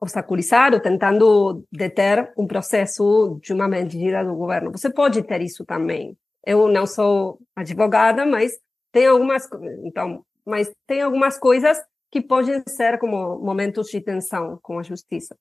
obstaculizar ou tentando deter um processo de uma medida do governo. Você pode ter isso também. Eu não sou advogada, mas tem algumas, então, mas tem algumas coisas que podem ser como momentos de tensão com a justiça.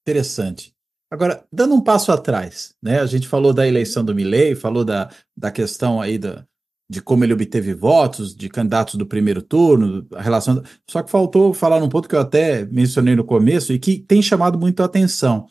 Interessante. Agora, dando um passo atrás, né? A gente falou da eleição do Milley, falou da, da questão aí da, de como ele obteve votos, de candidatos do primeiro turno, a relação. Só que faltou falar num ponto que eu até mencionei no começo e que tem chamado muito a atenção,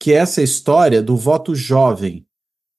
que é essa história do voto jovem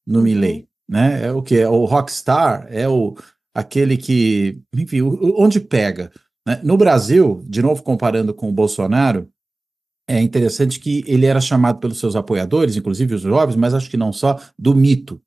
no uhum. Milley. Né? É o que? É o rockstar, é o, aquele que, enfim, onde pega. Né? No Brasil, de novo comparando com o Bolsonaro, é interessante que ele era chamado pelos seus apoiadores, inclusive os jovens, mas acho que não só, do mito.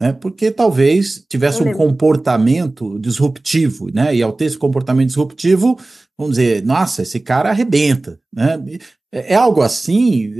Né? Porque talvez tivesse um comportamento disruptivo, né? E ao ter esse comportamento disruptivo, vamos dizer, nossa, esse cara arrebenta. Né? É, algo assim.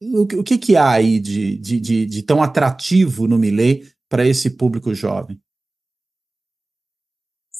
o, o que, que há aí de, de, de, de tão atrativo no Milley para esse público jovem?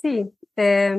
Sim. É...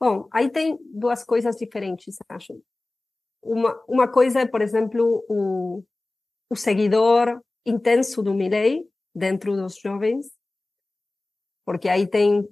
Bom, aí tem duas coisas diferentes, acho. Uma, uma coisa é, por exemplo, o, o seguidor intenso do Milley dentro dos jovens, porque aí tem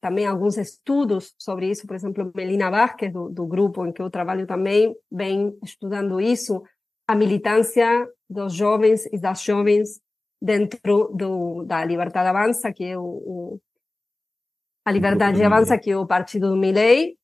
também alguns estudos sobre isso, por exemplo, Melina Vázquez, do, do grupo em que eu trabalho também, vem estudando isso, a militância dos jovens e das jovens dentro do, da Liberdade Avança, que é o, o a Liberdade Avança, que é o partido do Milley,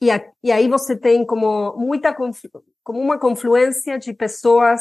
e, a, e aí você tem como muita como uma confluência de pessoas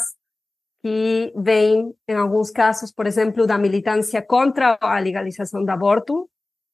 que vêm, em alguns casos, por exemplo, da militância contra a legalização do aborto,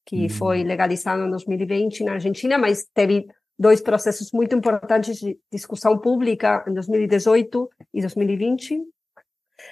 que uhum. foi legalizado em 2020 na Argentina, mas teve dois processos muito importantes de discussão pública em 2018 e 2020.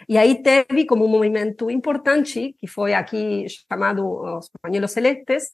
E aí teve como um movimento importante, que foi aqui chamado os Pañuelos Celestes,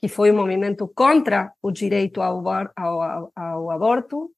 que foi um movimento contra o direito ao, ao, ao, aborto.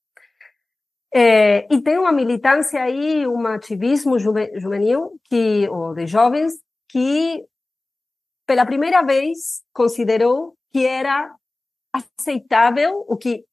É, e tem uma militância aí, um ativismo juvenil, que, ou de jovens, que pela primeira vez considerou que era aceitável o que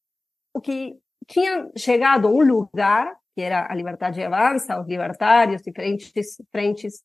o que tinha chegado a um lugar que era a liberdade avança, os libertários, diferentes frentes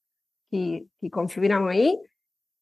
que, que confluíram aí,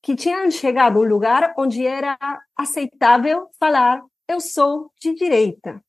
que tinham chegado a um lugar onde era aceitável falar eu sou de direita.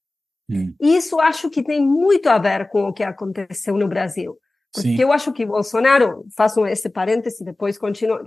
Hum. E isso acho que tem muito a ver com o que aconteceu no Brasil. Porque Sim. eu acho que Bolsonaro, faço esse parêntese, depois continuo.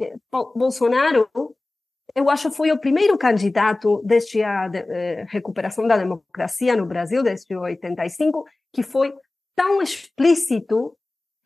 Bolsonaro, eu acho foi o primeiro candidato desde a de, eh, recuperação da democracia no Brasil, desde 85, que foi tão explícito,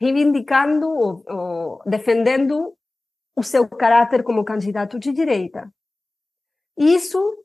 reivindicando ou, ou defendendo o seu caráter como candidato de direita. Isso,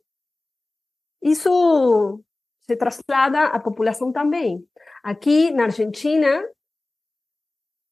isso se traslada à população também. Aqui na Argentina,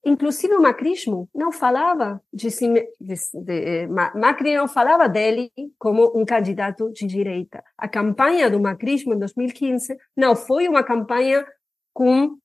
Inclusive o macrismo não falava de, si, de, de, Macri não falava dele como um candidato de direita. A campanha do macrismo em 2015 não foi uma campanha com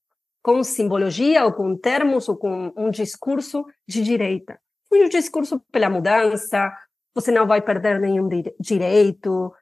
com simbologia ou com termos ou com um discurso de direita. Um discurso pela mudança, você não vai perder nenhum direito,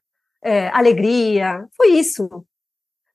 é, alegria, foi isso.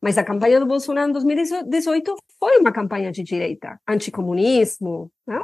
Mas a campanha do Bolsonaro em 2018 foi uma campanha de direita, anticomunismo, né?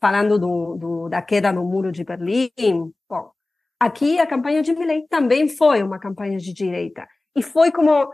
falando do, do, da queda do muro de Berlim. Bom, aqui a campanha de Milley também foi uma campanha de direita. E foi como,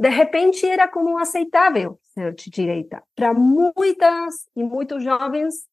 de repente, era como aceitável ser de direita. Para muitas e muitos jovens,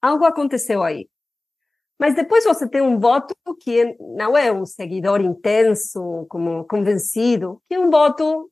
algo aconteceu aí. Mas depois você tem um voto que não é um seguidor intenso, como convencido, que é um voto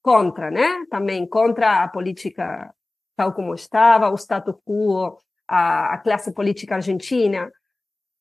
contra, né? Também contra a política tal como estava, o status quo, a, a classe política argentina,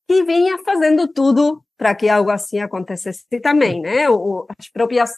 que vinha fazendo tudo para que algo assim acontecesse também, né? O, as próprias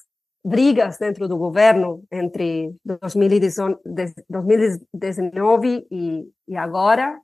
brigas dentro do governo entre 2019 e, agora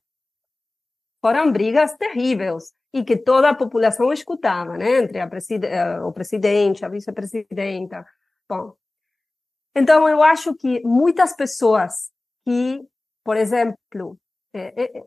foram brigas terríveis e que toda a população escutava, né? Entre a preside eh, o presidente, a vice-presidenta. Bom, então eu acho que muitas pessoas que, por exemplo, é, é,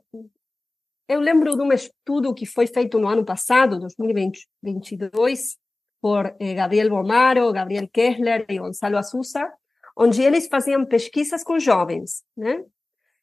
eu lembro de um estudo que foi feito no ano passado, 2022, por eh, Gabriel Bomaro, Gabriel Kessler e Gonçalo Asusa, onde eles faziam pesquisas com jovens, né?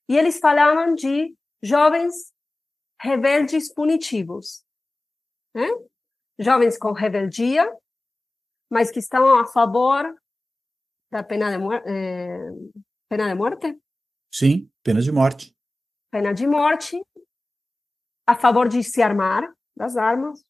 E eles falavam de jovens rebeldes punitivos. Né? Jovens com rebeldia, mas que estão a favor da pena de, eh, pena de morte? Sim, pena de morte. Pena de morte, a favor de se armar das armas,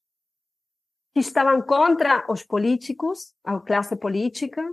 que estavam contra os políticos, a classe política.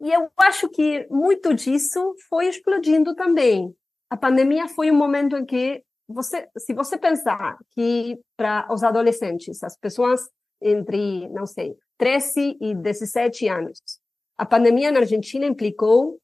E eu acho que muito disso foi explodindo também a pandemia foi um momento em que você, se você pensar que para os adolescentes, as pessoas entre, não sei, 13 e 17 anos, a pandemia na Argentina implicou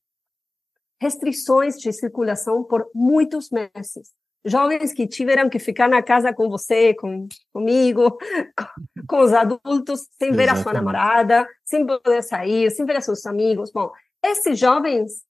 restrições de circulação por muitos meses. Jovens que tiveram que ficar na casa com você, com, comigo, com, com os adultos, sem ver Exatamente. a sua namorada, sem poder sair, sem ver seus amigos. Bom, esses jovens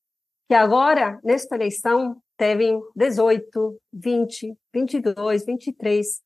que agora, nesta eleição, teve 18, 20, 22, 23,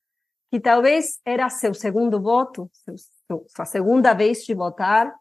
que talvez era seu segundo voto, seu, sua segunda vez de votar,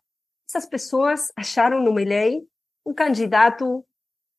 essas pessoas acharam no Milley um candidato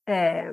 é,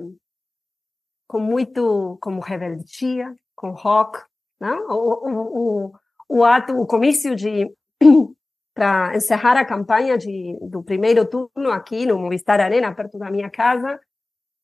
com muito, como rebeldia, com rock? Né? O, o, o ato, o comício de para encerrar a campanha de, do primeiro turno aqui no Movistar Arena, perto da minha casa,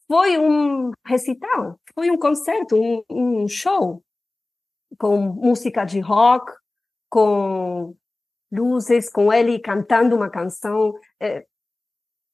foi um recital, foi um concerto, um, um show com música de rock, com luzes, com ele cantando uma canção. É,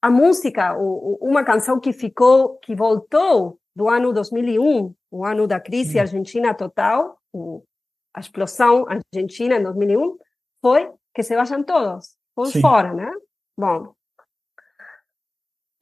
a música, o, uma canção que ficou, que voltou do ano 2001, o ano da crise argentina total, o, a explosão argentina em 2001, foi que se vayam todos, Sim. fora, né? Bom,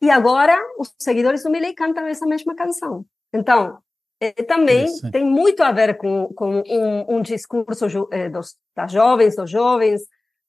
e agora os seguidores do Milley cantam essa mesma canção. Então, é, também tem muito a ver com, com um, um discurso é, dos, das jovens, dos jovens,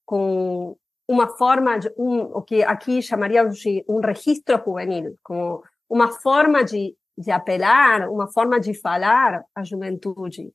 com uma forma, de, um, o que aqui chamaríamos de um registro juvenil, como uma forma de, de apelar, uma forma de falar à juventude,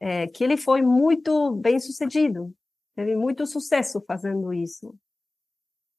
é, que ele foi muito bem sucedido, teve muito sucesso fazendo isso.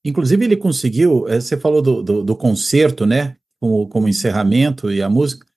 Inclusive, ele conseguiu, eh, você falou do, do, do concerto, né, como, como encerramento e a música.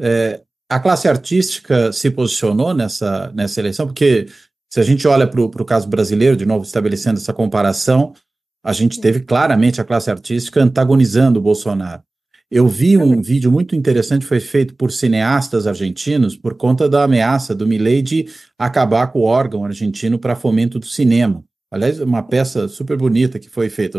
É, a classe artística se posicionou nessa, nessa eleição, porque se a gente olha para o caso brasileiro, de novo estabelecendo essa comparação, a gente teve claramente a classe artística antagonizando o Bolsonaro. Eu vi um vídeo muito interessante, foi feito por cineastas argentinos, por conta da ameaça do Milei de acabar com o órgão argentino para fomento do cinema. Aliás, uma peça super bonita que foi feita.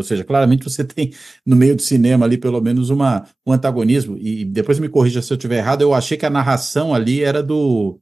Ou seja, claramente você tem no meio do cinema ali pelo menos uma, um antagonismo. E depois me corrija se eu estiver errado, eu achei que a narração ali era do.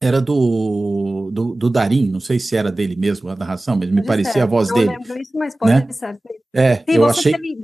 Era do, do, do Darim, não sei se era dele mesmo a narração, mas me parecia ser. a voz não dele. Não lembro isso, mas pode né? ser. É, Sim, eu achei... Teve,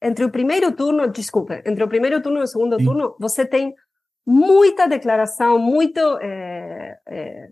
entre o primeiro turno, desculpa, entre o primeiro turno e o segundo Sim. turno, você tem muita declaração, muito é, é,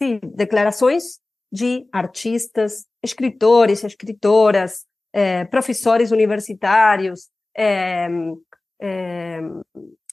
sim, declarações de artistas, escritores, escritoras, é, professores universitários,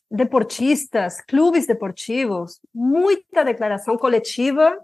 deportistas, clubes deportivos, muita declaração coletiva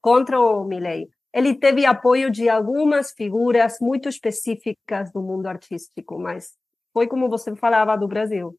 contra o Milley. Ele teve apoio de algumas figuras muito específicas do mundo artístico, mas foi como você falava do Brasil.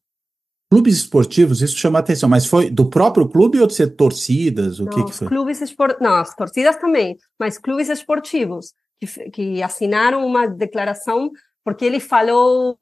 Clubes esportivos, isso chama atenção, mas foi do próprio clube ou de ser torcidas? O não, que, que foi? Clubes espor... Não, as torcidas também, mas clubes esportivos que, que assinaram uma declaração, porque ele falou.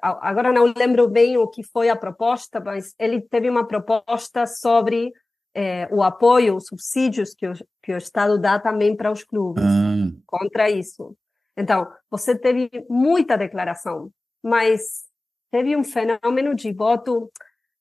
Agora não lembro bem o que foi a proposta, mas ele teve uma proposta sobre é, o apoio, os subsídios que o, que o Estado dá também para os clubes, ah. contra isso. Então, você teve muita declaração, mas teve um fenômeno de voto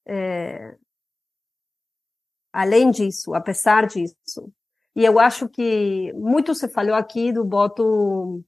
é, além disso, apesar disso. E eu acho que muito se falou aqui do voto,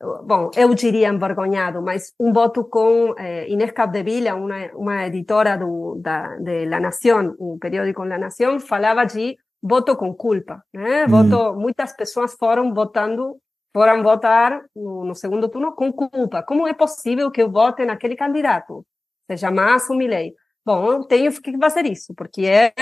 bom, eu diria envergonhado, mas um voto com é, Inés Capdevila, uma, uma editora do, da, de La Nación, um periódico La Nación, falava de voto com culpa, né? Voto, muitas pessoas foram votando foram votar no, no, segundo turno com culpa. Como é possível que eu vote naquele candidato? Seja Massa ou Milei? Bom, eu tenho que fazer isso, porque é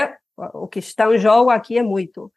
o que está em jogo aqui é muito.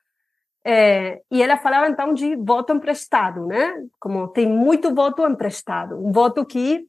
É, e ela falava então de voto emprestado, né? Como tem muito voto emprestado, um voto que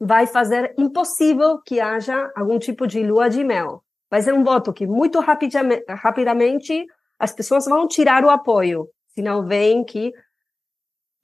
vai fazer impossível que haja algum tipo de lua de mel. Vai ser um voto que muito rapidamente, rapidamente as pessoas vão tirar o apoio, se não veem que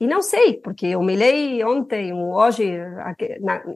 e não sei, porque o Milley ontem, hoje,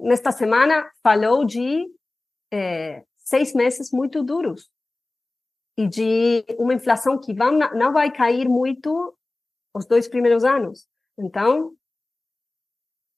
nesta semana, falou de é, seis meses muito duros e de uma inflação que vão, não vai cair muito os dois primeiros anos. Então.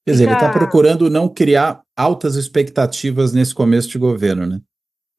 Quer dizer, fica... ele está procurando não criar altas expectativas nesse começo de governo, né?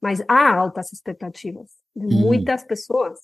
Mas há altas expectativas de hum. muitas pessoas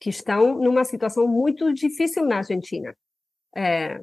que estão numa situação muito difícil na Argentina. É,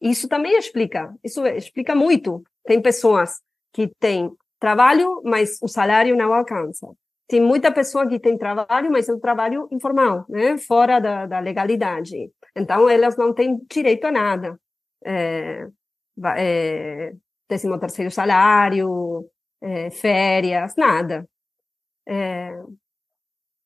isso também explica, isso explica muito. Tem pessoas que têm trabalho, mas o salário não alcança. Tem muita pessoa que tem trabalho, mas é um trabalho informal, né? fora da, da legalidade. Então, elas não têm direito a nada. É, é, décimo terceiro salário, é, férias, nada. É,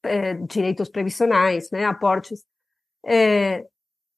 é, direitos previsionais, né? aportes. É,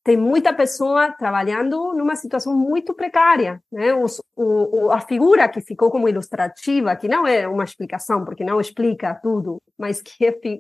tem muita pessoa trabalhando numa situação muito precária. Né? Os, o, a figura que ficou como ilustrativa, que não é uma explicação, porque não explica tudo, mas que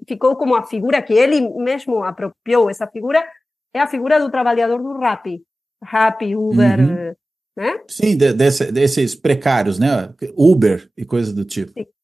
ficou como a figura que ele mesmo apropriou, essa figura é a figura do trabalhador do RAP. RAP, Uber, uhum. né? Sim, de, desse, desses precários, né? Uber e coisas do tipo. Sim é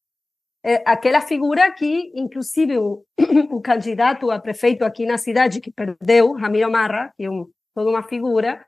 aquela figura que, inclusive, o, o, candidato a prefeito aqui na cidade, que perdeu, Ramiro Marra, que é um, toda uma figura,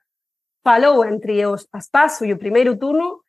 falou entre os espaço e o primeiro turno,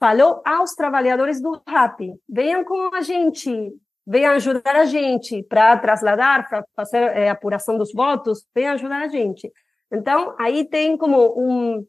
falou aos trabalhadores do RAP, venham com a gente, venham ajudar a gente para trasladar, para fazer é, apuração dos votos, venham ajudar a gente. Então, aí tem como um,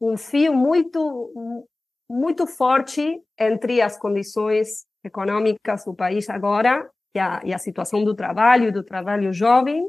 um fio muito muito forte entre as condições econômicas do país agora, e a, e a situação do trabalho, do trabalho jovem,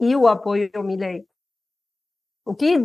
e o apoio ao Milley. O que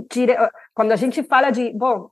quando a gente fala de, bom,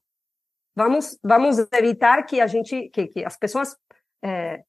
vamos vamos evitar que a gente que, que as pessoas é,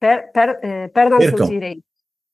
per, per, é, perdam percam. seus direitos,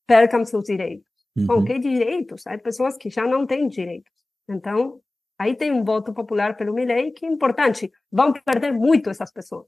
percam seus direitos. Uhum. Bom, que direitos? Há pessoas que já não têm direitos. Então, aí tem um voto popular pelo Milley que é importante. Vão perder muito essas pessoas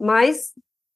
mas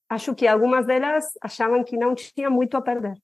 acho que algumas delas achavam que não tinha muito a perder.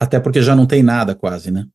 Até porque já não tem nada quase, né?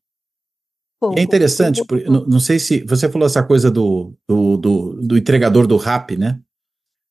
Pouco, é interessante, pouco, não, não, sei se você falou essa coisa do, do, do, do entregador do rap, né?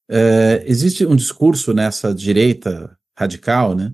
É, existe um discurso nessa direita radical, né?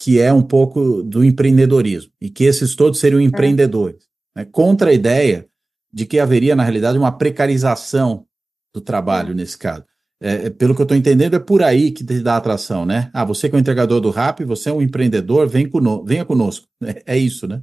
Que é um pouco do empreendedorismo e que esses todos seriam é. empreendedores, é. né, contra a ideia de que haveria, na realidade, uma precarização do trabalho é. nesse caso. É, é, pelo que eu estou entendendo, é por aí que te dá atração, né? Ah, você que é o entregador do RAP, você é um empreendedor, vem conosco, venha conosco. É, é isso, né?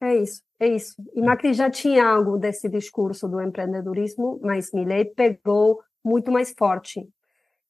É isso, é isso. E Macri já tinha algo desse discurso do empreendedorismo, mas Milley pegou muito mais forte.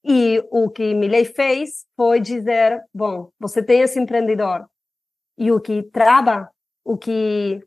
E o que Milley fez foi dizer, bom, você tem esse empreendedor, e o que trava, o que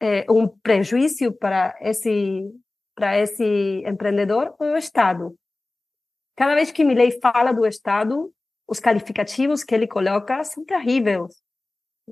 é um prejuízo para esse para esse empreendedor é o Estado. Cada vez que Milley fala do Estado, os qualificativos que ele coloca são terríveis,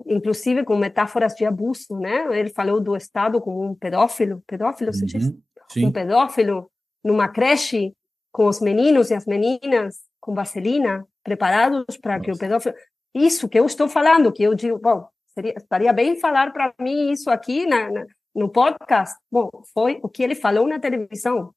inclusive com metáforas de abuso, né? Ele falou do Estado como um pedófilo, pedófilo, diz? Sim. Um pedófilo numa creche com os meninos e as meninas com vaselina, preparados para que o pedófilo... Isso que eu estou falando, que eu digo, bom, seria, estaria bem falar para mim isso aqui na, na, no podcast. Bom, foi o que ele falou na televisão,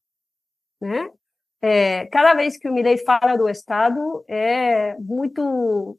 né? É, cada vez que o Milley fala do Estado, é muito.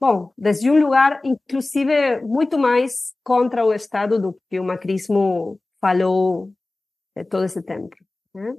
Bom, desde um lugar, inclusive, muito mais contra o Estado do que o macrismo falou todo esse tempo. Né?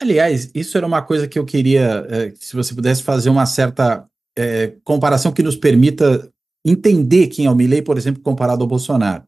Aliás, isso era uma coisa que eu queria, é, se você pudesse fazer uma certa é, comparação que nos permita entender quem é o Milley, por exemplo, comparado ao Bolsonaro.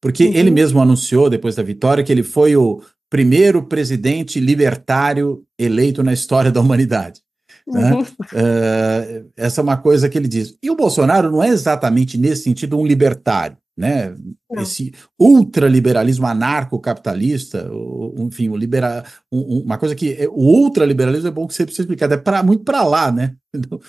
Porque uhum. ele mesmo anunciou, depois da vitória, que ele foi o, primeiro presidente libertário eleito na história da humanidade. Né? Uhum. Uh, essa é uma coisa que ele diz. E o Bolsonaro não é exatamente nesse sentido um libertário, né? Não. Esse ultraliberalismo anarcocapitalista, enfim, o libera, um, uma coisa que é, o ultraliberalismo é bom que você precisa explicar, é pra, muito para lá, né? Do,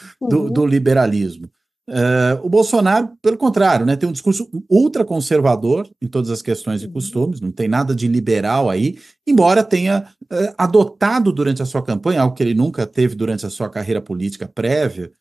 uhum. do, do liberalismo. Uh, o Bolsonaro, pelo contrário, né, tem um discurso ultraconservador em todas as questões e uhum. costumes, não tem nada de liberal aí, embora tenha uh, adotado durante a sua campanha, algo que ele nunca teve durante a sua carreira política prévia,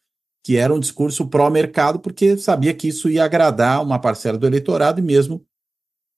que era um discurso pró-mercado, porque sabia que isso ia agradar uma parcela do eleitorado e mesmo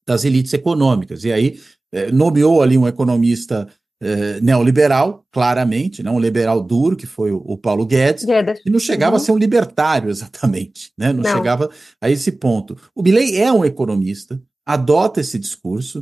das elites econômicas. E aí uh, nomeou ali um economista eh, neoliberal, claramente, né, um liberal duro, que foi o, o Paulo Guedes, Guedes, e não chegava uhum. a ser um libertário exatamente, né, não, não, chegava a esse ponto. O Milley é um economista, adota esse discurso,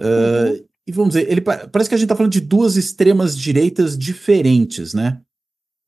uh, uhum. e vamos dizer, ele parece que a gente está falando de duas extremas direitas diferentes, né?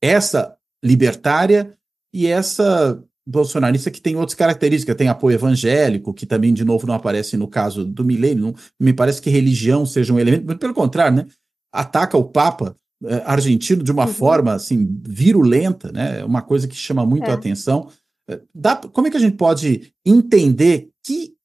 Essa libertária e essa bolsonarista que tem outras características, tem apoio evangélico, que também, de novo, não aparece no caso do Milley, não me parece que religião seja um elemento, mas pelo contrário, né? Ataca o Papa eh, argentino de uma uhum. forma assim virulenta, né? Uma coisa que chama muito é. a atenção. Eh, dá, como é que a gente pode entender que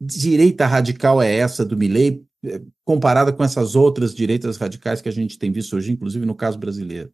direita radical é essa do Milley eh, comparada com essas outras direitas radicais que a gente tem visto hoje, inclusive no caso brasileiro?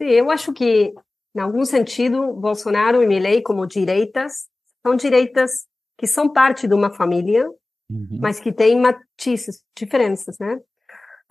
Eu acho que, em algum sentido, Bolsonaro e Milley, como direitas, são direitas que são parte de uma família, uhum. mas que têm matizes, diferenças, né?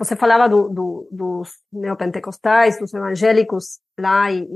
Você falava do, do, dos neopentecostais, dos evangélicos lá e,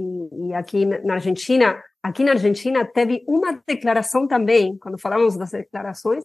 e, aqui na Argentina. Aqui na Argentina teve uma declaração também, quando falamos das declarações,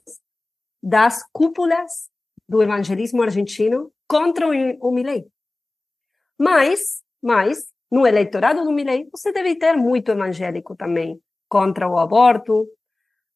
das cúpulas do evangelismo argentino contra o, Milei. Mas, mas, no eleitorado do Milei, você deve ter muito evangélico também contra o aborto.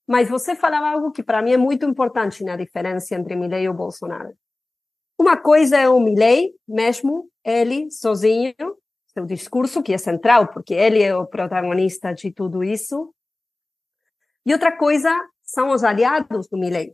Mas você falava algo que para mim é muito importante na diferença entre Milei e o Bolsonaro. Uma coisa é o Milley mesmo, ele sozinho, seu discurso, que é central, porque ele é o protagonista de tudo isso. E outra coisa são os aliados do Milley.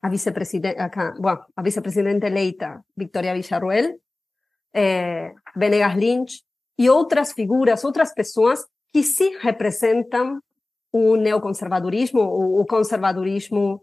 A vice-presidente, a vice-presidente eleita Victoria Villarruel, eh, Venegas Lynch e outras figuras, outras pessoas que se representam o neoconservadorismo, o conservadorismo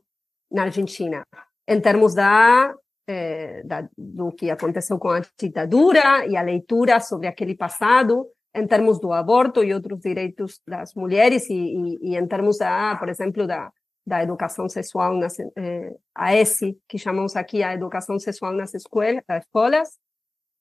na Argentina, em termos da é, da, do que aconteceu com a ditadura e a leitura sobre aquele passado em termos do aborto e outros direitos das mulheres e, e, e em termos da, por exemplo, da, da educação sexual nas eh, a ESI, que chamamos aqui a educação sexual nas escolas, escolas.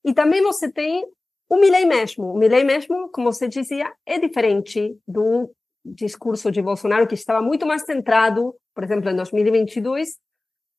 E também você tem o Milley mesmo. O Milley mesmo, como você dizia, é diferente do discurso de Bolsonaro, que estava muito mais centrado, por exemplo, em 2022,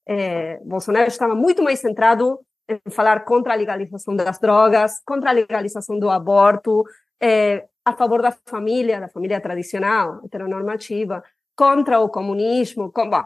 é, Bolsonaro estava muito mais centrado em falar contra a legalização das drogas, contra a legalização do aborto, é, a favor da família, da família tradicional, heteronormativa, contra o comunismo. Com, bom,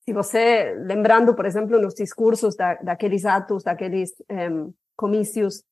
se você, lembrando, por exemplo, nos discursos da, daqueles atos, daqueles é, comícios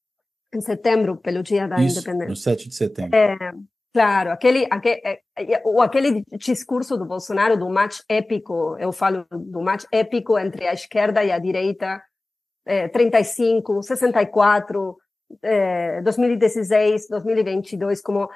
em setembro, pelo dia da Isso, independência. No 7 de setembro. É, Claro, aquele, aquele, é, é, aquele discurso do Bolsonaro do match épico, eu falo do match épico entre a esquerda e a direita, é, 35, 64, é, 2016, 2022, como,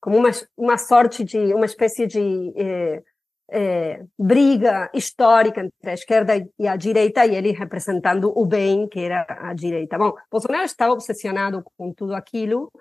como uma, uma sorte de, uma espécie de é, é, briga histórica entre a esquerda e a direita, e ele representando o bem, que era a direita. Bom, Bolsonaro estava obsessionado com tudo aquilo,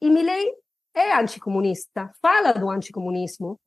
e Milley é anticomunista, fala do anticomunismo,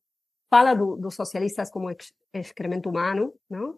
fala do, dos socialistas como excremento humano, não?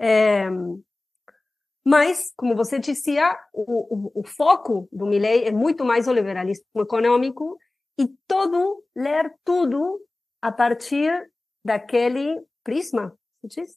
É, mas, como você dizia, o, o, o, foco do Milley é muito mais o liberalismo econômico e todo, ler tudo a partir daquele prisma,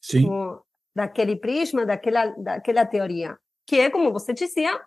Sim. Como, daquele prisma, daquela, daquela teoria, que é, como você dizia,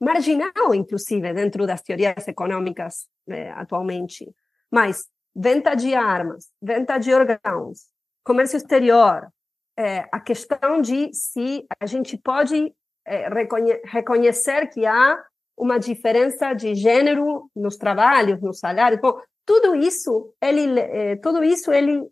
marginal, inclusive, dentro das teorias econômicas né, atualmente. Mas venda de armas, venda de órgãos, comércio exterior, é, a questão de se a gente pode é, reconhe reconhecer que há uma diferença de gênero nos trabalhos, nos salários. Bom, tudo isso ele, tudo isso ele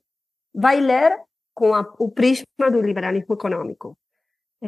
vai ler com a, o prisma do liberalismo econômico.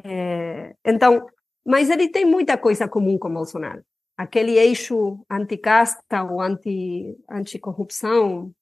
É, então, mas ele tem muita coisa comum com Bolsonaro. Aquele eixo anticasta ou anti, anticorrupção,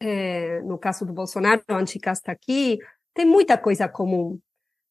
é, no caso do Bolsonaro, anticasta aqui, tem muita coisa comum.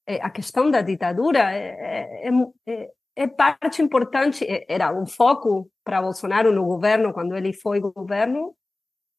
É, a questão da ditadura é, é, é, é parte importante, é, era um foco para Bolsonaro no governo, quando ele foi governo,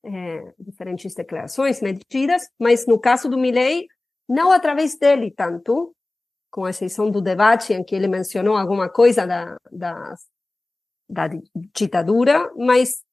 é, diferentes declarações, medidas, mas no caso do Milley, não através dele tanto, com exceção do debate em que ele mencionou alguma coisa da, da, da ditadura, mas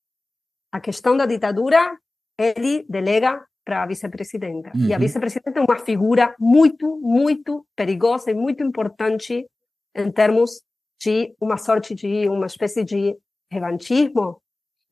a questão da ditadura ele delega para a vice-presidenta. Uhum. E a vice-presidenta é uma figura muito, muito perigosa e muito importante em termos de uma sorte de uma espécie de revanchismo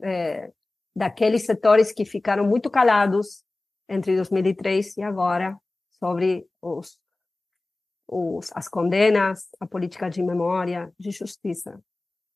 é, daqueles setores que ficaram muito calados entre 2003 e agora sobre os os, as condenas, a política de memória, de justiça.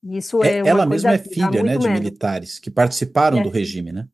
Isso é, é ela mesma é filha, né, de medo. militares que participaram é. do regime, né?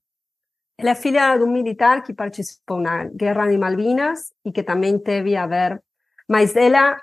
Ela é filha de um militar que participou na Guerra de Malvinas e que também teve a ver, mas ela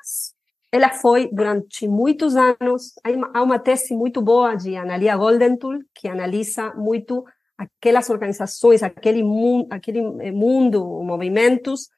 ela foi durante muitos anos. Há uma tese muito boa de Analia Goldenthal que analisa muito aquelas organizações, aquele mundo, aquele eh, mundo, movimentos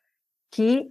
que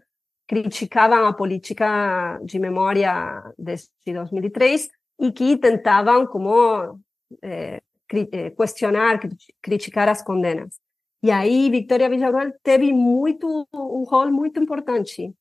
criticavam a política de memória desde 2003 e que tentavam como eh, eh, questionar, criticar as condenas. E aí Victoria Villarreal teve muito um rol muito importante.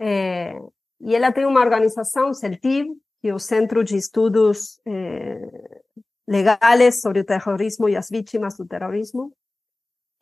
É, e ela tem uma organização, CELTIV, que é o Centro de Estudos é, Legais sobre o Terrorismo e as Vítimas do Terrorismo,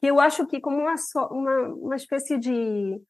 que eu acho que como uma, uma, uma espécie de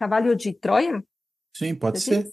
cavalo de Troia. Sim, pode ser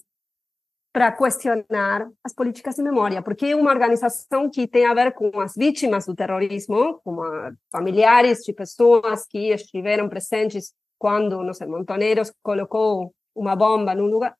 para questionar as políticas de memória, porque uma organização que tem a ver com as vítimas do terrorismo, como familiares de pessoas que estiveram presentes quando, não sei, Montoneiros colocou uma bomba num lugar,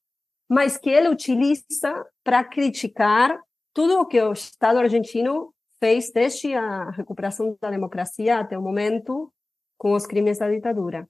mas que ele utiliza para criticar tudo o que o Estado argentino fez desde a recuperação da democracia até o momento com os crimes da ditadura.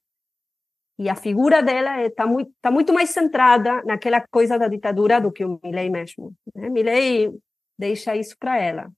E a figura dela está muito, tá muito mais centrada naquela coisa da ditadura do que o Milley mesmo. Né? Milley deixa isso para ela.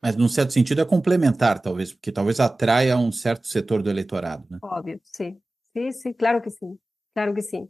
Mas, num certo sentido, é complementar, talvez, porque talvez atraia um certo setor do eleitorado. Né? Óbvio, sim. Sim, sim, claro que sim. Claro que sim.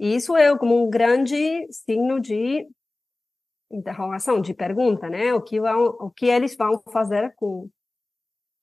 E isso é como um grande signo de interrogação, de pergunta, né? O que, vão, o que eles vão fazer com,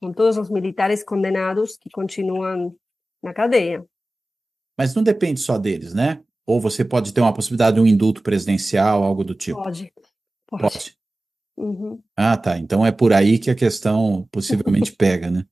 com todos os militares condenados que continuam na cadeia. Mas não depende só deles, né? Ou você pode ter uma possibilidade de um indulto presidencial, algo do tipo? Pode. Pode. pode. Uhum. Ah, tá. Então é por aí que a questão possivelmente pega, né?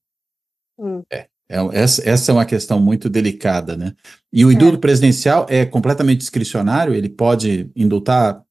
Hum. É. É, essa, essa é uma questão muito delicada, né? E o indulto é. presidencial é completamente discricionário, ele pode indultar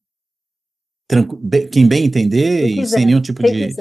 quem bem entender e sem nenhum tipo de,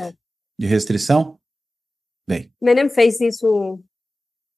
de restrição? Bem. Menem fez isso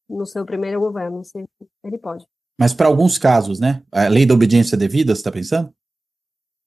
no seu primeiro governo, sim, ele pode. Mas para alguns casos, né? A lei da obediência devida, você está pensando?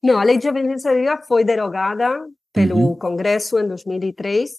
Não, a lei de obediência devida foi derogada pelo uhum. Congresso em 2003.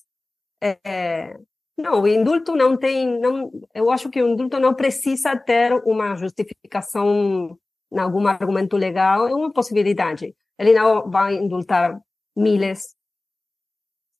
É, não, o indulto não tem, não, eu acho que o indulto não precisa ter uma justificação em algum argumento legal, é uma possibilidade. Ele não vai indultar milhares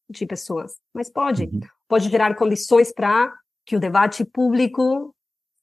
de pessoas, mas pode. Uhum. Pode gerar condições para que o debate público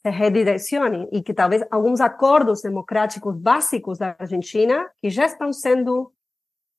se redirecione e que talvez alguns acordos democráticos básicos da Argentina, que já estão sendo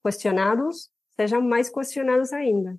questionados, sejam mais questionados ainda.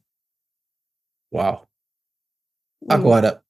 Uau! Agora,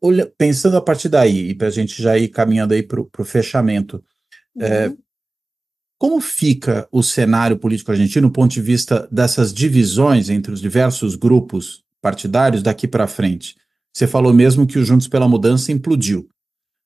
olha, pensando a partir daí, e para a gente já ir caminhando aí para o fechamento, é, uhum. é, como fica o cenário político argentino do ponto de vista dessas divisões entre os diversos grupos partidários daqui para frente? Você falou mesmo que o Juntos pela Mudança implodiu,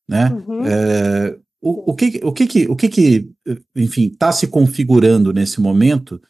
né? Uhum. É, o, o, que, o que, que, o que, que enfim, está se configurando nesse momento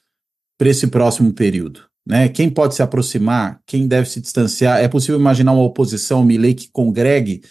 para esse próximo período? Né? Quem pode se aproximar? Quem deve se distanciar? É possível imaginar uma oposição, Milley, que congregue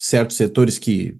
certos setores que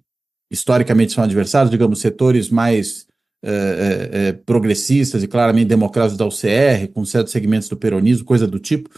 historicamente são adversários, digamos, setores mais é, é progressistas e claramente democráticos da UCR, com certos segmentos do peronismo, coisa do tipo,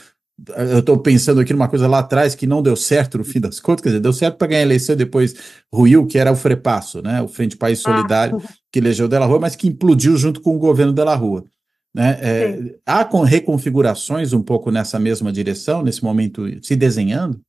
eu estou pensando aqui numa coisa lá atrás que não deu certo no fim das contas, quer dizer, deu certo para ganhar a eleição e depois ruiu, que era o Frepasso, né, o Frente País ah. Solidário, ah. que elegeu Della Rua, mas que implodiu junto com o governo Della Rua. Né? É, há com reconfigurações um pouco nessa mesma direção, nesse momento, se desenhando?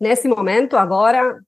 Nesse momento, agora,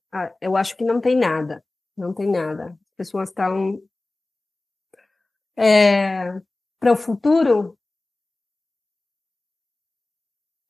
eu acho que não tem nada. Não tem nada. As pessoas estão. É, para o futuro,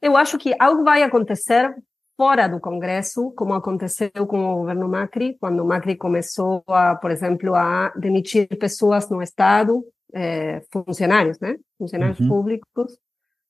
eu acho que algo vai acontecer fora do Congresso, como aconteceu com o governo Macri, quando Macri começou, a, por exemplo, a demitir pessoas no Estado, é, funcionários, né? Funcionários uhum. públicos.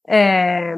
É,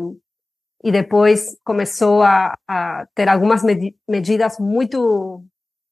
e depois começou a, a ter algumas med medidas muito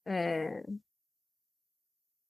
é,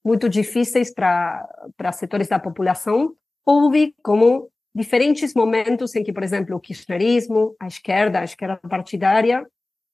muito difíceis para setores da população. Houve como diferentes momentos em que, por exemplo, o kirchnerismo, a esquerda, a esquerda partidária,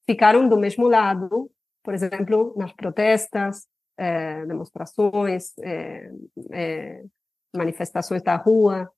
ficaram do mesmo lado, por exemplo, nas protestas, eh, demonstrações, eh, eh, manifestações da rua.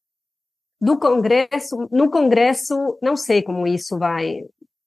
Do Congresso, no Congresso, não sei como isso vai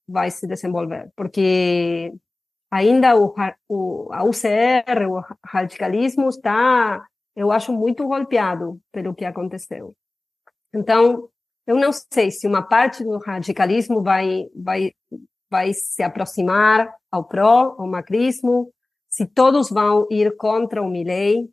vai se desenvolver, porque ainda o, o, a UCR, o radicalismo está, eu acho, muito golpeado pelo que aconteceu. Então, eu não sei se uma parte do radicalismo vai, vai, vai se aproximar ao pró, ao macrismo, se todos vão ir contra o Milley.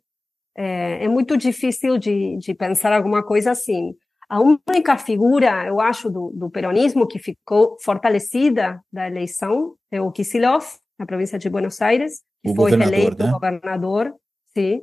É, é muito difícil de, de pensar alguma coisa assim. A única figura, eu acho, do, do peronismo que ficou fortalecida da eleição é o Kisilov, na província de Buenos Aires, que o foi eleito né? governador, sim.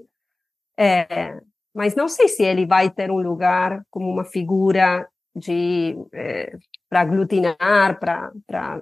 É, mas não sei se ele vai ter um lugar como uma figura de é, para aglutinar, para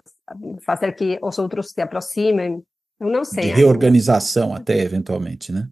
fazer que os outros se aproximem. Eu não sei. De reorganização até, eventualmente, né?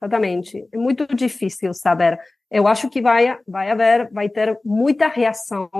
Exatamente. É muito difícil saber. Eu acho que vai, vai haver, vai ter muita reação,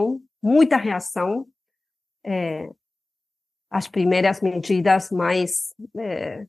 muita reação é, as primeiras medidas mais, é,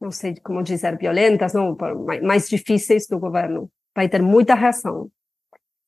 não sei como dizer, violentas, não, mais difíceis do governo. Vai ter muita reação.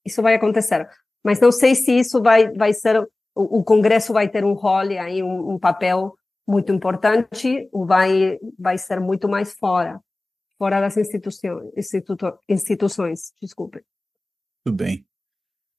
Isso vai acontecer. Mas não sei se isso vai, vai ser, o, o Congresso vai ter um rol aí, um, um papel muito importante, ou vai, vai ser muito mais fora, fora das instituições, instituições, desculpe. Tudo bem.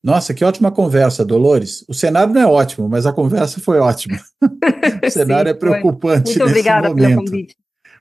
Nossa, que ótima conversa, Dolores. O cenário não é ótimo, mas a conversa foi ótima. o cenário Sim, é preocupante. Muito obrigada momento. pelo convite.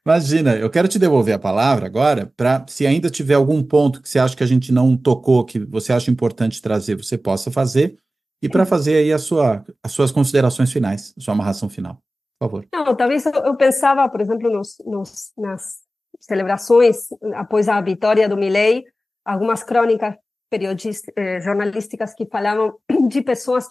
Imagina, eu quero te devolver a palavra agora para, se ainda tiver algum ponto que você acha que a gente não tocou, que você acha importante trazer, você possa fazer, e para fazer aí a sua, as suas considerações finais, sua amarração final, por favor. Não, talvez eu, pensava, por exemplo, nos, nos, nas celebrações após a vitória do Milley, algumas crônicas eh, jornalísticas que falavam de pessoas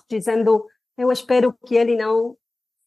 dizendo eu espero que ele não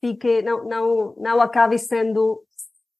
fique, não, não, não acabe sendo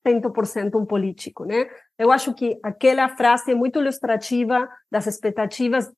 100% um político, né? Eu acho que aquela frase é muito ilustrativa das expectativas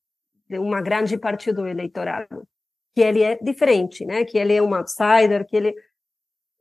de uma grande parte do eleitorado, que ele é diferente, né? Que ele é um outsider, que ele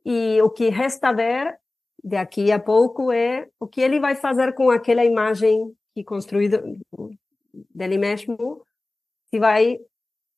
e o que resta ver daqui a pouco é o que ele vai fazer com aquela imagem que construiu dele mesmo, se vai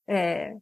é,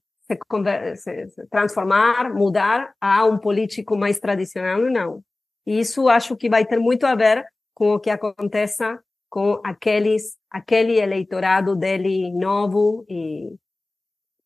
se, se, transformar, mudar a um político mais tradicional ou não. E isso acho que vai ter muito a ver com o que aconteça com aqueles, aquele eleitorado dele novo e,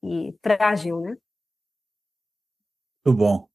e frágil, né? Muito bom.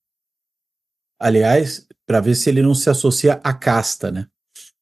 Aliás, para ver se ele não se associa à casta, né?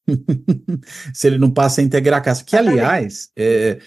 se ele não passa a integrar a casta. Que, aliás, é,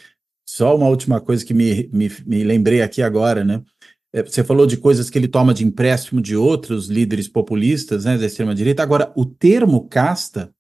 só uma última coisa que me, me, me lembrei aqui agora, né? É, você falou de coisas que ele toma de empréstimo de outros líderes populistas, né, da extrema-direita. Agora, o termo casta,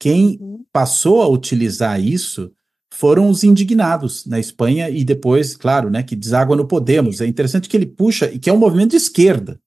quem uhum. passou a utilizar isso foram os indignados na Espanha e depois, claro, né, que deságua no Podemos. É interessante que ele puxa, e que é um movimento de esquerda.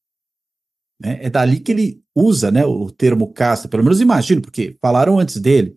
Né? É dali que ele usa né, o termo casta, pelo menos imagino, porque falaram antes dele.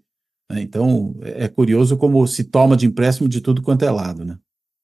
Né? Então, é curioso como se toma de empréstimo de tudo quanto é lado, né?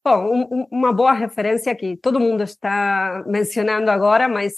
Bom, um, uma boa referência que todo mundo está mencionando agora, mas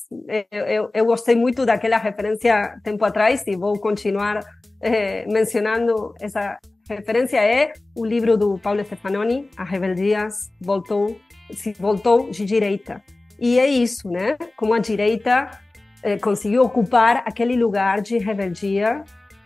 eu, eu, eu, gostei muito daquela referência tempo atrás e vou continuar eh, mencionando essa referência é o livro do Paulo Stefanoni, A Rebeldia voltou, se voltou de direita. E é isso, né? Como a direita eh, conseguiu ocupar aquele lugar de rebeldia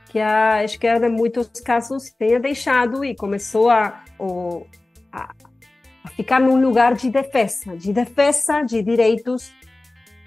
que a esquerda, em muitos casos, tenha deixado e começou a, a ficar num lugar de defesa, de defesa de direitos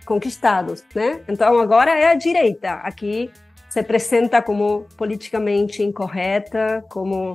conquistados, né? Então agora é a direita aqui se apresenta como politicamente incorreta, como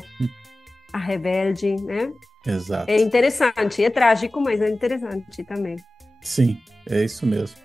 a rebelde, né? Exato. É interessante, é trágico, mas é interessante também. Sim, é isso mesmo.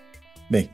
Bem,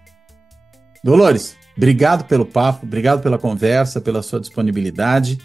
Dolores, obrigado pelo papo, obrigado pela conversa, pela sua disponibilidade.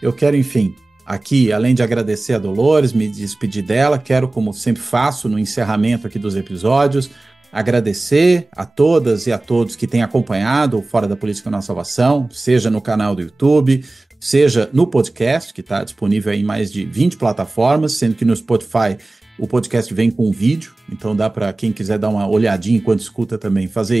Eu quero, enfim, aqui, além de agradecer a Dolores, me despedir dela, quero, como sempre faço no encerramento aqui dos episódios, agradecer a todas e a todos que têm acompanhado o Fora da Política na Salvação, seja no canal do YouTube, seja no podcast, que está disponível em mais de 20 plataformas, sendo que no Spotify o podcast vem com vídeo, então dá para quem quiser dar uma olhadinha enquanto escuta também fazer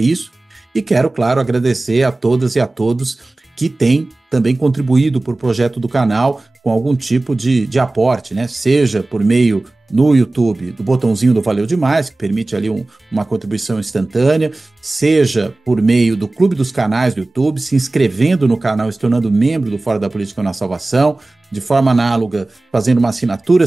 isso. E quero, claro, agradecer a todas e a todos que têm também contribuído para o projeto do canal com algum tipo de, de aporte, né? Seja por meio no YouTube do botãozinho do Valeu Demais, que permite ali um, uma contribuição instantânea, seja por meio do Clube dos Canais do YouTube, se inscrevendo no canal e se tornando membro do Fora da Política na Salvação, de forma análoga, fazendo uma assinatura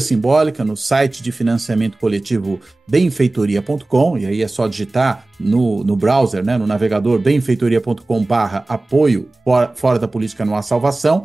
simbólica no site de financiamento coletivo benfeitoria.com, e aí é só digitar no, no browser, né, no navegador benfeitoria.com barra apoio Fora da Política no Salvação,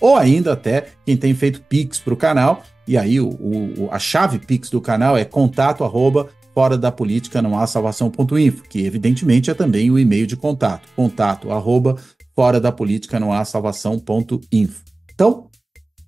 ou ainda até quem tem feito Pix para o canal, e aí o, o, a chave Pix do canal é contato arroba fora da política não há salvação.info, que evidentemente é também o e-mail de contato, contato arroba fora da política não há salvação.info. Então,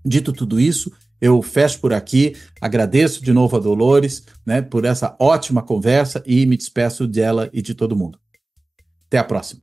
dito tudo isso, eu fecho por aqui, agradeço de novo a Dolores né, por essa ótima conversa e me despeço dela e de todo mundo. Até a próxima.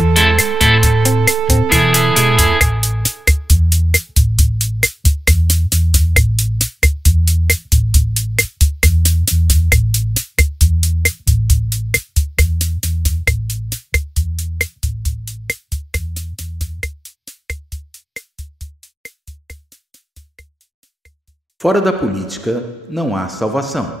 Não há salvação.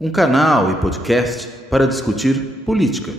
Um canal e podcast para discutir política.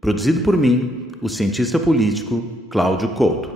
Produzido por mim, o cientista político Cláudio Couto.